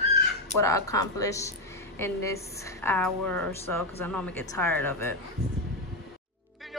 what I accomplished in this hour or so because I know I'm gonna get tired of it. You?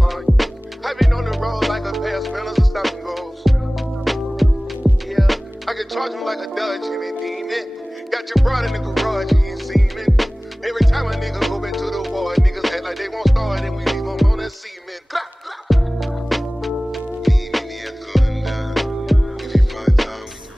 Uh, I've been on the road like a and stopping goals. Yeah, I can charge them like a and demon. Got broad in the garage, he ain't seeming. Every time a nigga go back to the war, niggas act like they won't start and we leave them on the cement. Clap, clap.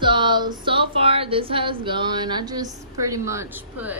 So, so far this has gone. I just pretty much put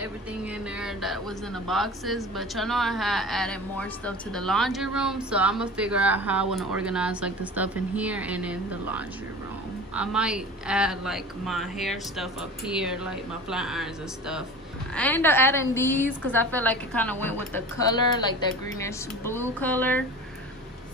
everything in there that was in the boxes. But y'all know I had added more stuff to the laundry room. So I'm gonna figure out how I wanna organize like the stuff in here and in the laundry room. I might add like my hair stuff up here, like my flat irons and stuff. I end up adding these because I feel like it kind of went with the color, like that greenish blue color.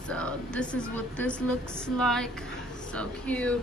So this is what this looks like. So cute.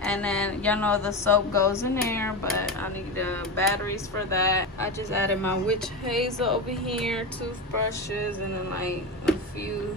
And then y'all know the soap goes in there, but I need the batteries for that. I just added my witch hazel over here, toothbrushes, and then like a few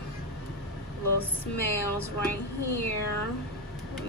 little smells right here.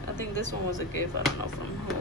I think this one was a gift, I don't know from who.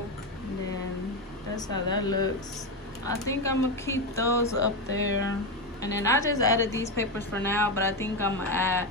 And then that's how that looks. I think I'm gonna keep those up there. And then I just added these papers for now, but I think I'm gonna add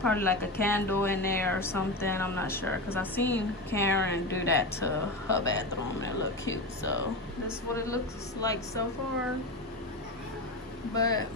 probably like a candle in there or something. I'm not sure because I seen Karen do that to her bathroom and it looked cute. So that's what it looks like so far. But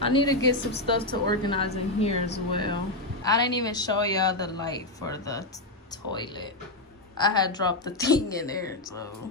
I need to get some stuff to organize in here as well. I didn't even show y'all the light for the toilet. I had dropped the thing in there, so.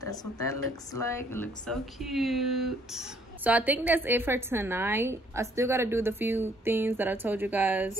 That's what that looks like. It looks so cute. So I think that's it for tonight. I still gotta do the few things that I told you guys.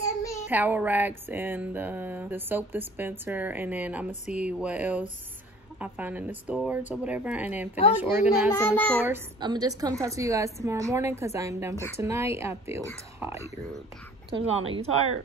towel racks and the, the soap dispenser. And then I'm gonna see what else I find in the stores or whatever. And then finish organizing of course. I'm gonna just come talk to you guys tomorrow morning because I'm done for tonight. I feel tired. Tazana, you tired?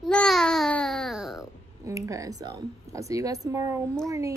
No. Okay, so I'll see you guys tomorrow morning.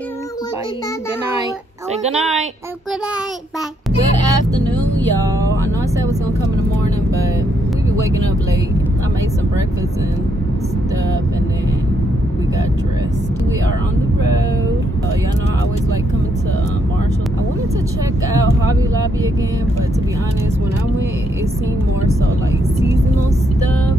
Bye. good night. Good night. Say good night. Good night. Bye. Good afternoon, y'all. I know I said I was gonna come in the morning, but we be waking up late. I made some breakfast and stuff, and then we got dressed. We are on the road. Uh, y'all know I always like coming to uh, Marshall. I wanted to check out Hobby Lobby again, but to be honest, when I went, it seemed more so like seasonal stuff,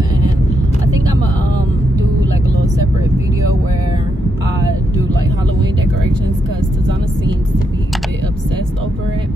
and I think I'm a um do like a little separate video where I do like Halloween decorations because Tazana seems to be a bit obsessed over it.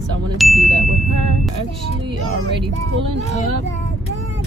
So I wanted to do that with her. Actually already pulling up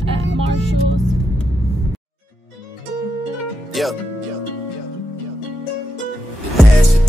at Marshall's. Yeah.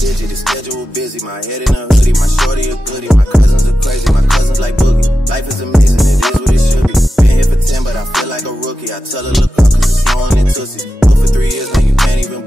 Digit, the schedule busy. My head in a hoodie, my shorty a goodie. My cousins are crazy, my cousins like boogie. Life is amazing, it is what it should be. Been here for 10, but I feel like a rookie. I tell her, look up, cause it's snowing in Tootsie. Booked for three years, now you can't even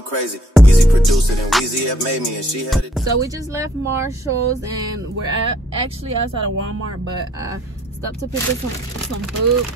going crazy. Weezy produced it, and Weezy have made me, and she had it. So we just left Marshall's and we're at, actually outside of Walmart, but I stopped to pick up some, some food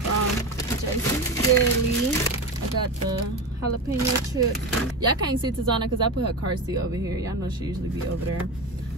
from Jason's Deli. I got the jalapeno chips. Y'all can't see Tazana because I put her car seat over here. Y'all know she usually be over there.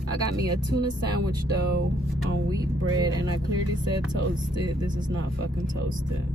I got me a tuna sandwich though on wheat bread and I clearly said toasted. This is not fucking toasted.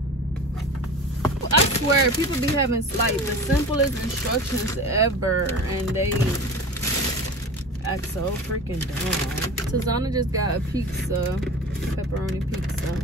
I swear, people be having like the simplest instructions ever, and they act so freaking dumb. Tazana just got a pizza, pepperoni pizza.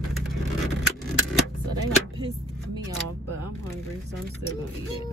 So they done pissed me off, but I'm hungry, so I'm still gonna eat it.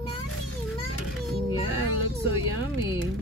Yeah, it looks so yummy.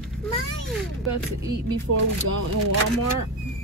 About to eat before we go in Walmart.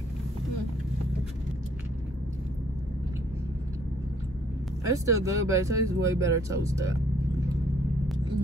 It's still good, but it tastes way better toasted.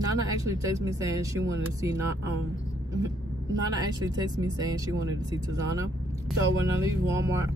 Nana actually texted me saying she wanted to see not um Nana actually texted me saying she wanted to see Tazana. So when I leave Walmart,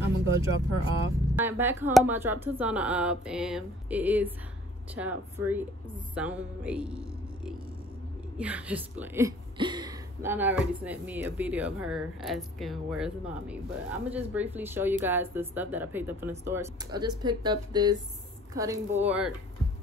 I'm gonna go drop her off. I'm back home. I dropped Tazana off and it is child free zone. Just playing. Nana already sent me a video of her asking where's mommy, but I'm gonna just briefly show you guys the stuff that I picked up from the stores. I just picked up this cutting board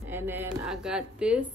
and then I got this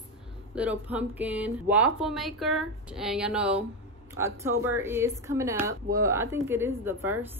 little pumpkin waffle maker and y'all know October is coming up. Well, I think it is the first.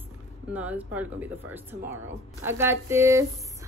No, it's probably gonna be the first tomorrow. I got this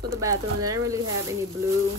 for the bathroom. I didn't really have any blue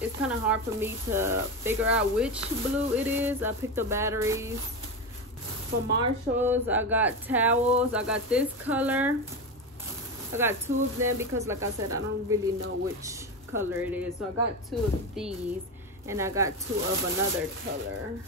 it's kind of hard for me to figure out which blue it is. I picked up batteries. For Marshalls, I got towels. I got this color. I got two of them because like I said, I don't really know which color it is. So I got two of these and I got two of another color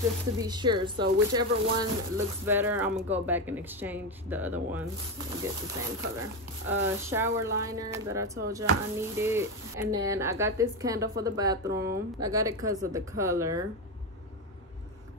just to be sure. So whichever one looks better i'm gonna go back and exchange the other one and get the same color. Uh shower liner that i told y'all i needed. And then i got this candle for the bathroom. I got it because of the color.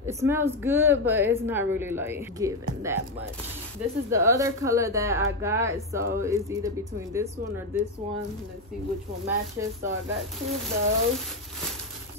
It smells good but it's not really like giving that much. This is the other color that i got so it's either between this one or this one. Let's see which one matches. So i got two of those.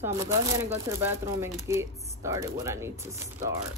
So i'm gonna go ahead and go to the bathroom and get started what I need to start.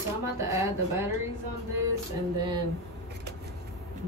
So I'm about to add the batteries on this and then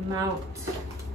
mount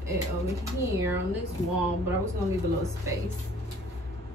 it over here on this wall, but I was gonna leave a little space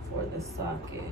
for the socket.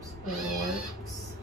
So it works.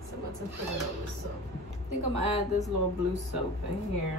So I'm about to put it over so I think I'm gonna add this little blue soap in here.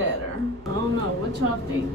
Better. I don't know. What y'all think?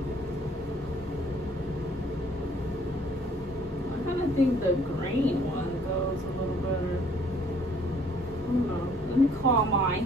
I kind of think the green one goes a little better. I don't know. Let me call my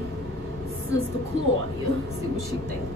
sister Claudia. See what she think.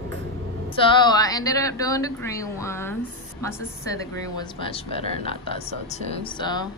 So I ended up doing the green ones. My sister said the green was much better, and I thought so too. So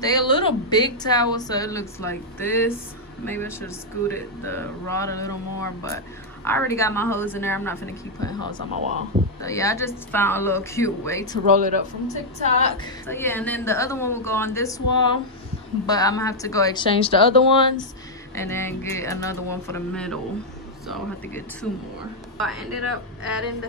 they a little big towel so it looks like this. Maybe I should have scooted the rod a little more, but I already got my hose in there. I'm not gonna keep putting hose on my wall. So yeah, I just found a little cute way to roll it up from TikTok. So yeah, and then the other one will go on this wall, but I'm gonna have to go exchange the other ones and then get another one for the middle. So I'll have to get two more. I ended up adding the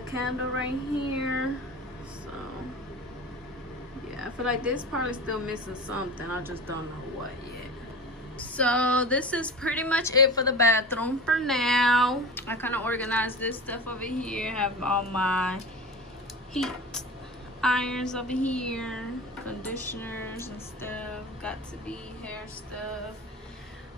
candle right here. So yeah, I feel like this probably still missing something. I just don't know what yet. So this is pretty much it for the bathroom for now. I kind of organized this stuff over here. Have all my heat irons over here, conditioners and stuff. Got to be hair stuff,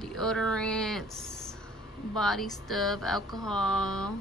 deodorants, body stuff, alcohol,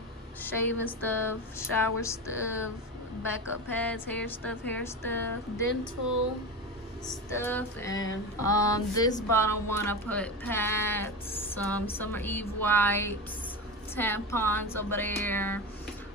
shaving stuff, shower stuff, backup pads, hair stuff, hair stuff, dental stuff and um this bottom one i put pads some summer eve wipes tampons over there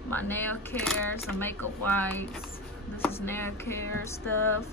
my nail care some makeup wipes this is nail care stuff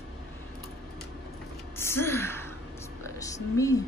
that's me.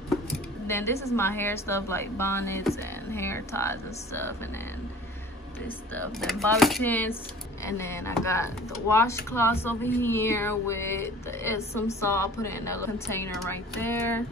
Then this is my hair stuff like bonnets and hair ties and stuff. And then this stuff, then bobby pins. And then I got the washcloths over here with the Epsom salt. Put it in that little container right there.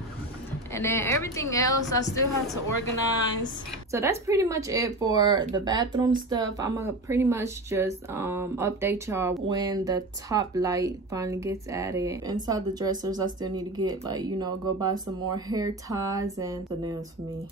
And then everything else I still have to organize. So that's pretty much it for the bathroom stuff. I'm gonna pretty much just um, update y'all when the top light finally gets added. Inside the dressers, I still need to get like, you know, go buy some more hair ties and the nails for me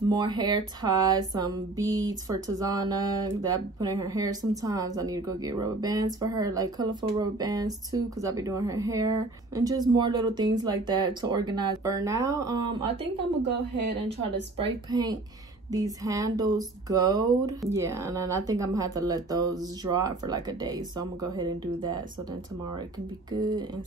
more hair ties, some beads for Tazana that I put in her hair sometimes. I need to go get rubber bands for her, like colorful rubber bands too, because I'll be doing her hair. And just more little things like that to organize. For now, um, I think I'm gonna go ahead and try to spray paint these handles gold yeah and then i think i'm gonna have to let those dry for like a day so i'm gonna go ahead and do that so then tomorrow it can be good and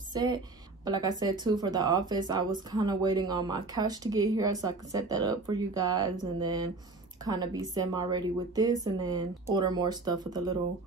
set but like I said too, for the office, I was kind of waiting on my couch to get here so I could set that up for you guys and then kind of be semi-ready with this and then order more stuff with a little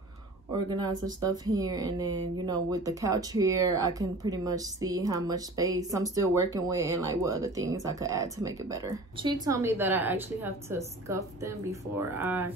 organizer stuff here. And then you know with the couch here i can pretty much see how much space i'm still working with and like what other things i could add to make it better. She told me that i actually have to scuff them before i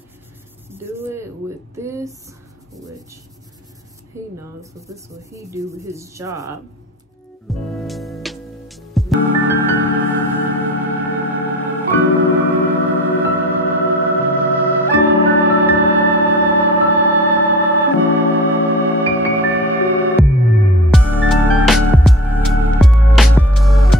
do it with this which he knows because this is what he do his job I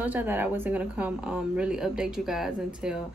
told y'all that I wasn't gonna come um really update you guys until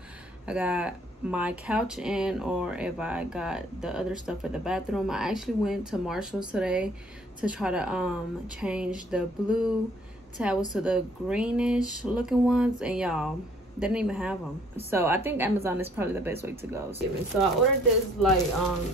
I got my couch in or if I got the other stuff for the bathroom. I actually went to Marshall's today to try to um change the blue towels to the greenish looking ones and y'all didn't even have them so i think amazon is probably the best way to go. So i ordered this like um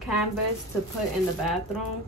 canvas to put in the bathroom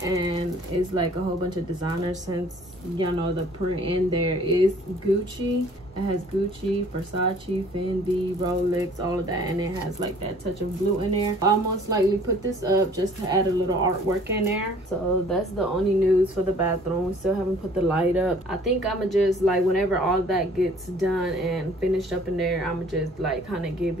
and it's like a whole bunch of designers since y'all know the print in there is gucci. It has gucci versace fendi rolex all of that. And it has like that touch of blue in there. I almost slightly put this up just to add a little artwork in there. So that's the only news for the bathroom. We still haven't put the light up. I think i'm gonna just like whenever all that gets done and finished up in there i'm gonna just like kind of give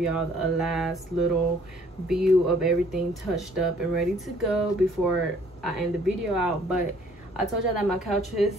y'all a last little view of everything touched up and ready to go before I end the video out. But I told y'all that my couches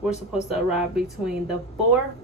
were supposed to arrive between the 4th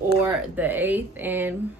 or the 8th. And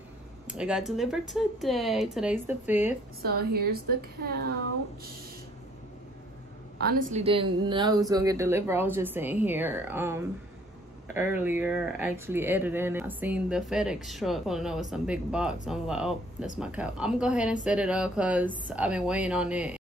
it got delivered today. Today's the 5th. So here's the couch. Honestly didn't know it was to get delivered. I was just sitting here um earlier actually editing I seen the FedEx truck pulling over some big box. I'm like, oh, that's my couch. I'm gonna go ahead and set it up because I've been waiting on it.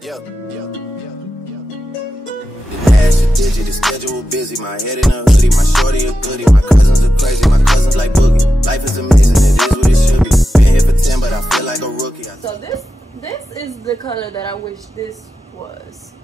Yeah, yeah, yeah, yeah. Ass a digit, the schedule busy. My head in a hoodie, my shorty a goodie. My cousins are crazy, my cousins like boogie. Life is amazing, it is what it should be. Been here for 10, but I feel like a rookie. So this, this is the color that I wish this was.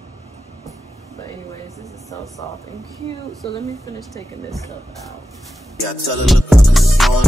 But anyways, this is so soft and cute. So let me finish taking this stuff out. Yeah, tell her look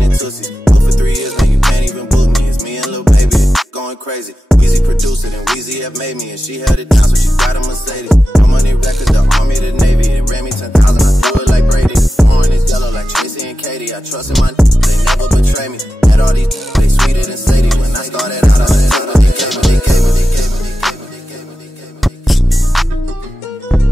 in Tootsie. For three years, now you can't even book me. It's me and Lil Baby going crazy. Weezy produced it, and Weezy have made me, and she held it down, so she got a Mercedes. Money records, the army, the navy. It ran me 10,000, I do it like Brady. Foreign is yellow like Tracy and Katie. I trust in my they never betray me. Had all these, they sweeter than Sadie. When I started out, I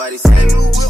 nobody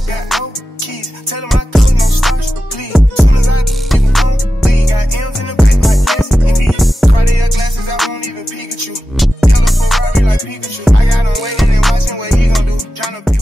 got keys. Tell I stars, please. Soon as I. Got M's in the back like this, glasses, I won't even Pikachu. Like Pikachu. I got him waiting and watching what he do.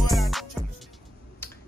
What I do.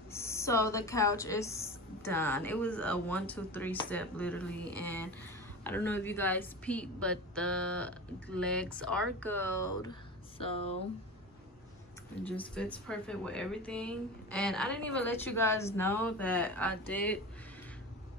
So the couch is done. It was a one, two, three step literally, and I don't know if you guys peep, but the legs are gold. So it just fits perfect with everything and i didn't even let you guys know that i did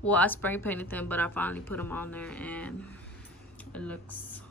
well i spray painted them but i finally put them on there and it looks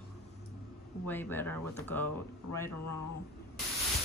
way better with the gold right or wrong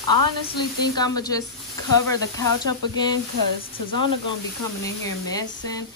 I honestly think I'ma just cover the couch up again because Tazana gonna be coming in here messing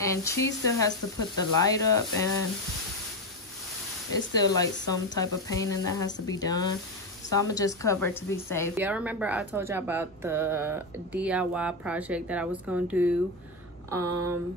and she still has to put the light up and it's still like some type of painting that has to be done. So I'm gonna just cover it to be safe. Y'all remember I told y'all about the DIY project that I was gonna do um,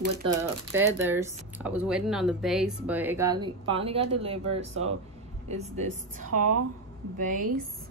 with the feathers. I was waiting on the base, but it got finally got delivered. So it's this tall vase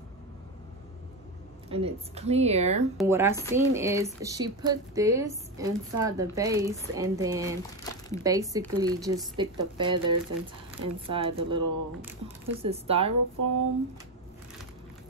and it's clear what i seen is she put this inside the vase and then basically just stick the feathers in, inside the little what's this styrofoam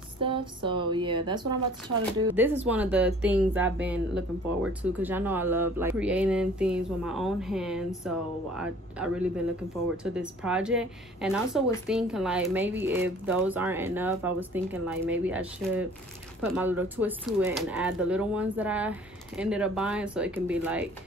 stuff? So yeah that's what i'm about to try to do. This is one of the things i've been looking forward to because y'all know i love like creating things with my own hands. So i i really been looking forward to this project. And also was thinking like maybe if those aren't enough i was thinking like maybe i should put my little twist to it and add the little ones that i ended up buying. So it can be like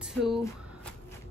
two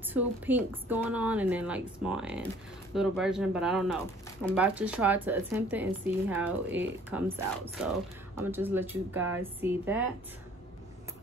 two pinks going on and then like small and little version but i don't know i'm about to try to attempt it and see how it comes out so i'm gonna just let you guys see that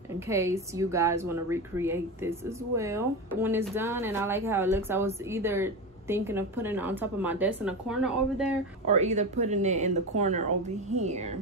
in case you guys want to recreate this as well when it's done and i like how it looks i was either thinking of putting it on top of my desk in a corner over there or either putting it in the corner over here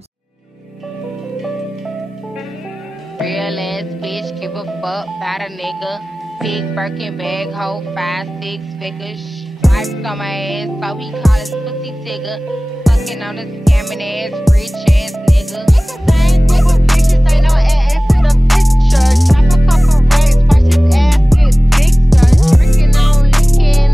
Real ass bitch, give a fuck about a nigga. Big Birkin bag, hold five, six figures. Wipes on my ass, so he call his pussy tigger. Fucking on the scamming ass, rich ass nigga,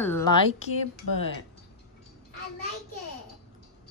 i like it but I like it.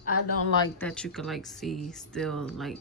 I don't like that you can like see still like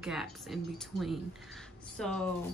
gaps in between. So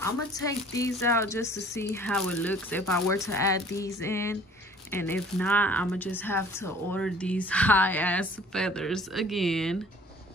I'm gonna take these out just to see how it looks if I were to add these in. And if not, I'm gonna just have to order these high ass feathers again.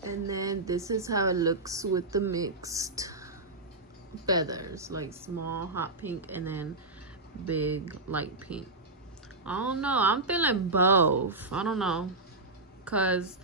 And then this is how it looks with the mixed feathers, like small hot pink and then big light pink. I don't know. I'm feeling both. I don't know. Cause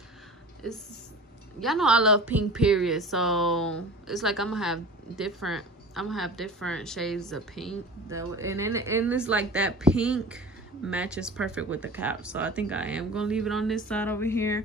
it's y'all know I love pink period. So it's like I'm gonna have different I'm gonna have different shades of pink though. And then and it's like that pink matches perfect with the couch. So I think I am gonna leave it on this side over here.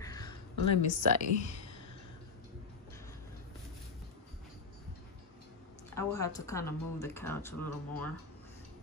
Let me see. I will have to kind of move the couch a little more.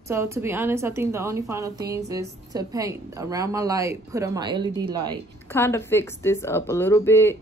So to be honest, I think the only final things is to paint around my light, put on my LED light, kind of fix this up a little bit,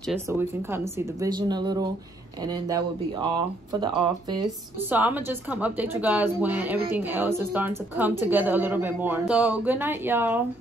just so we can kind of see the vision a little. And then that would be all for the office. So I'm gonna just come update you guys when everything else is starting to come together a little bit more. So good night, y'all.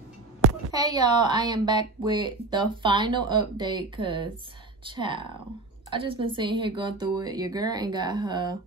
Hey y'all, I am back with the final update cause ciao. I just been sitting here going through it. Your girl ain't got her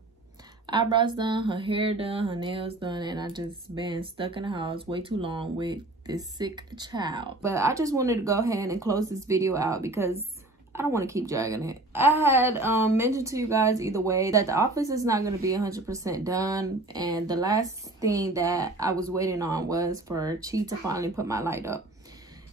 eyebrows done, her hair done, her nails done, and I just been stuck in the house way too long with this sick child. But I just wanted to go ahead and close this video out because I don't want to keep dragging it. I had um, mentioned to you guys either way that the office is not going to be 100% done. And the last thing that I was waiting on was for Chi to finally put my light up.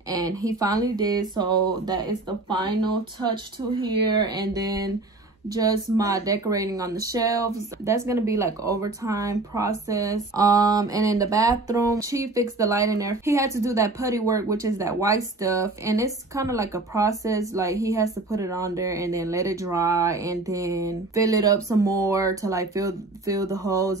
And he finally did. So that is the final touch to here. And then just my decorating on the shelves. That's gonna be like overtime process. Um and in the bathroom she fixed the light in there. He had to do that putty work which is that white stuff and it's kind of like a process. Like he has to put it on there and then let it dry and then fill it up some more to like fill fill the holes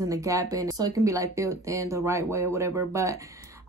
and the gap in it. So it can be like filled in the right way or whatever. But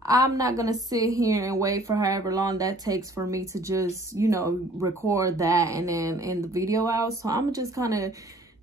I'm not going to sit here and wait for however long that takes for me to just, you know, record that and then end the video out. So I'm just kind of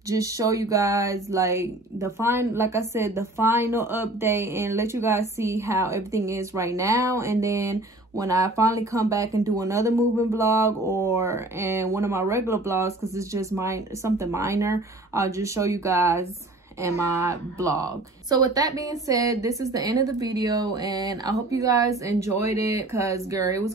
just show you guys like the fine like i said the final update and let you guys see how everything is right now and then when i finally come back and do another moving vlog or and one of my regular vlogs because it's just mine something minor i'll just show you guys and my blog. So with that being said this is the end of the video and i hope you guys enjoyed it because girl it was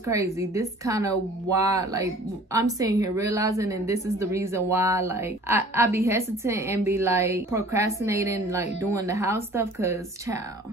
crazy. This kind of why like i'm sitting here realizing and this is the reason why like i i be hesitant and be like procrastinating like doing the house stuff because child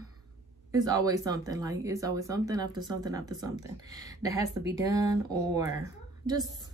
it's always something like it's always something after something after something that has to be done or just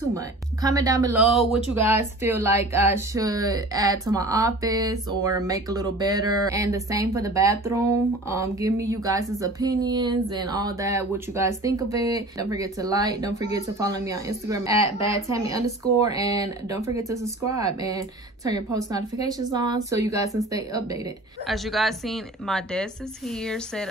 too much. Comment down below what you guys feel like i should add to my office or make a little better. And the same for the bathroom. Um give me you guys' opinions and all that what you guys think of it. Don't forget to like don't forget to follow me on instagram at bad tammy underscore and don't forget to subscribe and turn your post notifications on so you guys can stay updated. As you guys seen my desk is here set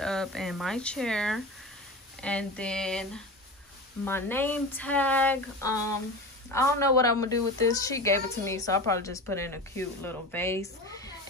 up and my chair. And then my name tag. Um i don't know what i'm gonna do with this. She gave it to me so i'll probably just put in a cute little vase.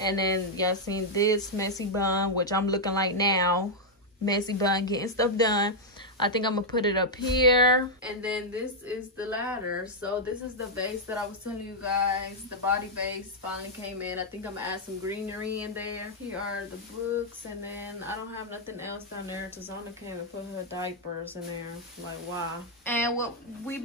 And then y'all seen this messy bun which i'm looking like now. Messy bun getting stuff done I think I'm gonna put it up here. And then this is the ladder. So this is the vase that I was telling you guys. The body vase finally came in. I think I'm gonna add some greenery in there. Here are the books. And then I don't have nothing else down there. Tazana came and put her diapers in there. Like, wow. And what we've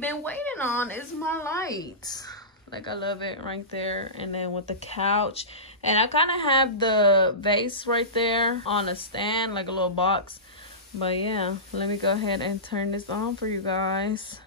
been waiting on is my light. Like, I love it right there. And then with the couch. And I kind of have the vase right there on a stand, like a little box but yeah let me go ahead and turn this on for you guys.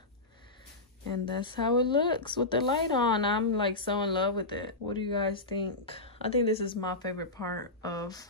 And that's how it looks with the light on. I'm like so in love with it. What do you guys think? I think this is my favorite part of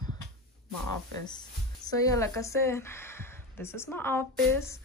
my office. So yeah like i said this is my office.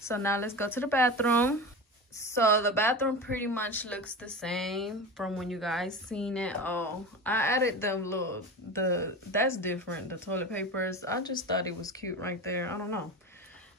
So now let's go to the bathroom so the bathroom pretty much looks the same from when you guys seen it oh i added them little the that's different the toilet papers. I just thought it was cute right there. I don't know.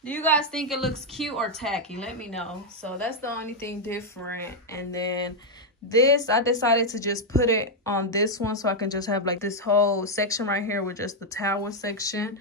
Do you guys think it looks cute or tacky? Let me know. So that's the only thing different. And then this i decided to just put it on this one so i can just have like this whole section right here with just the towel section.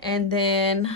And then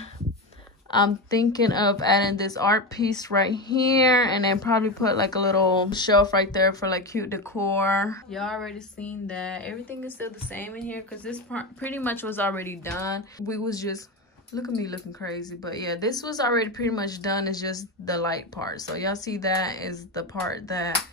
I'm thinking of adding this art piece right here and then probably put like a little shelf right there for like cute decor. Y'all already seen that. Everything is still the same in here because this part pretty much was already done. We was just look at me looking crazy but yeah this was already pretty much done it's just the light part so y'all see that is the part that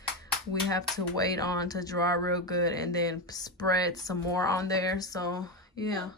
we have to wait on to dry real good and then spread some more on there so yeah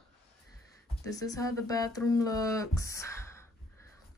this is how the bathroom looks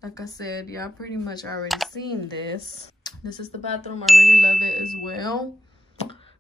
like i said y'all pretty much already seen this. This is the bathroom i really love it as well.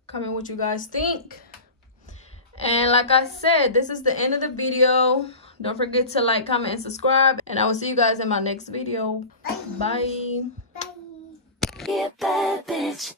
Comment what you guys think. And like i said this is the end of the video. Don't forget to like comment and subscribe and i will see you guys in my next video. Bye, bye. Yeah, bad bitch.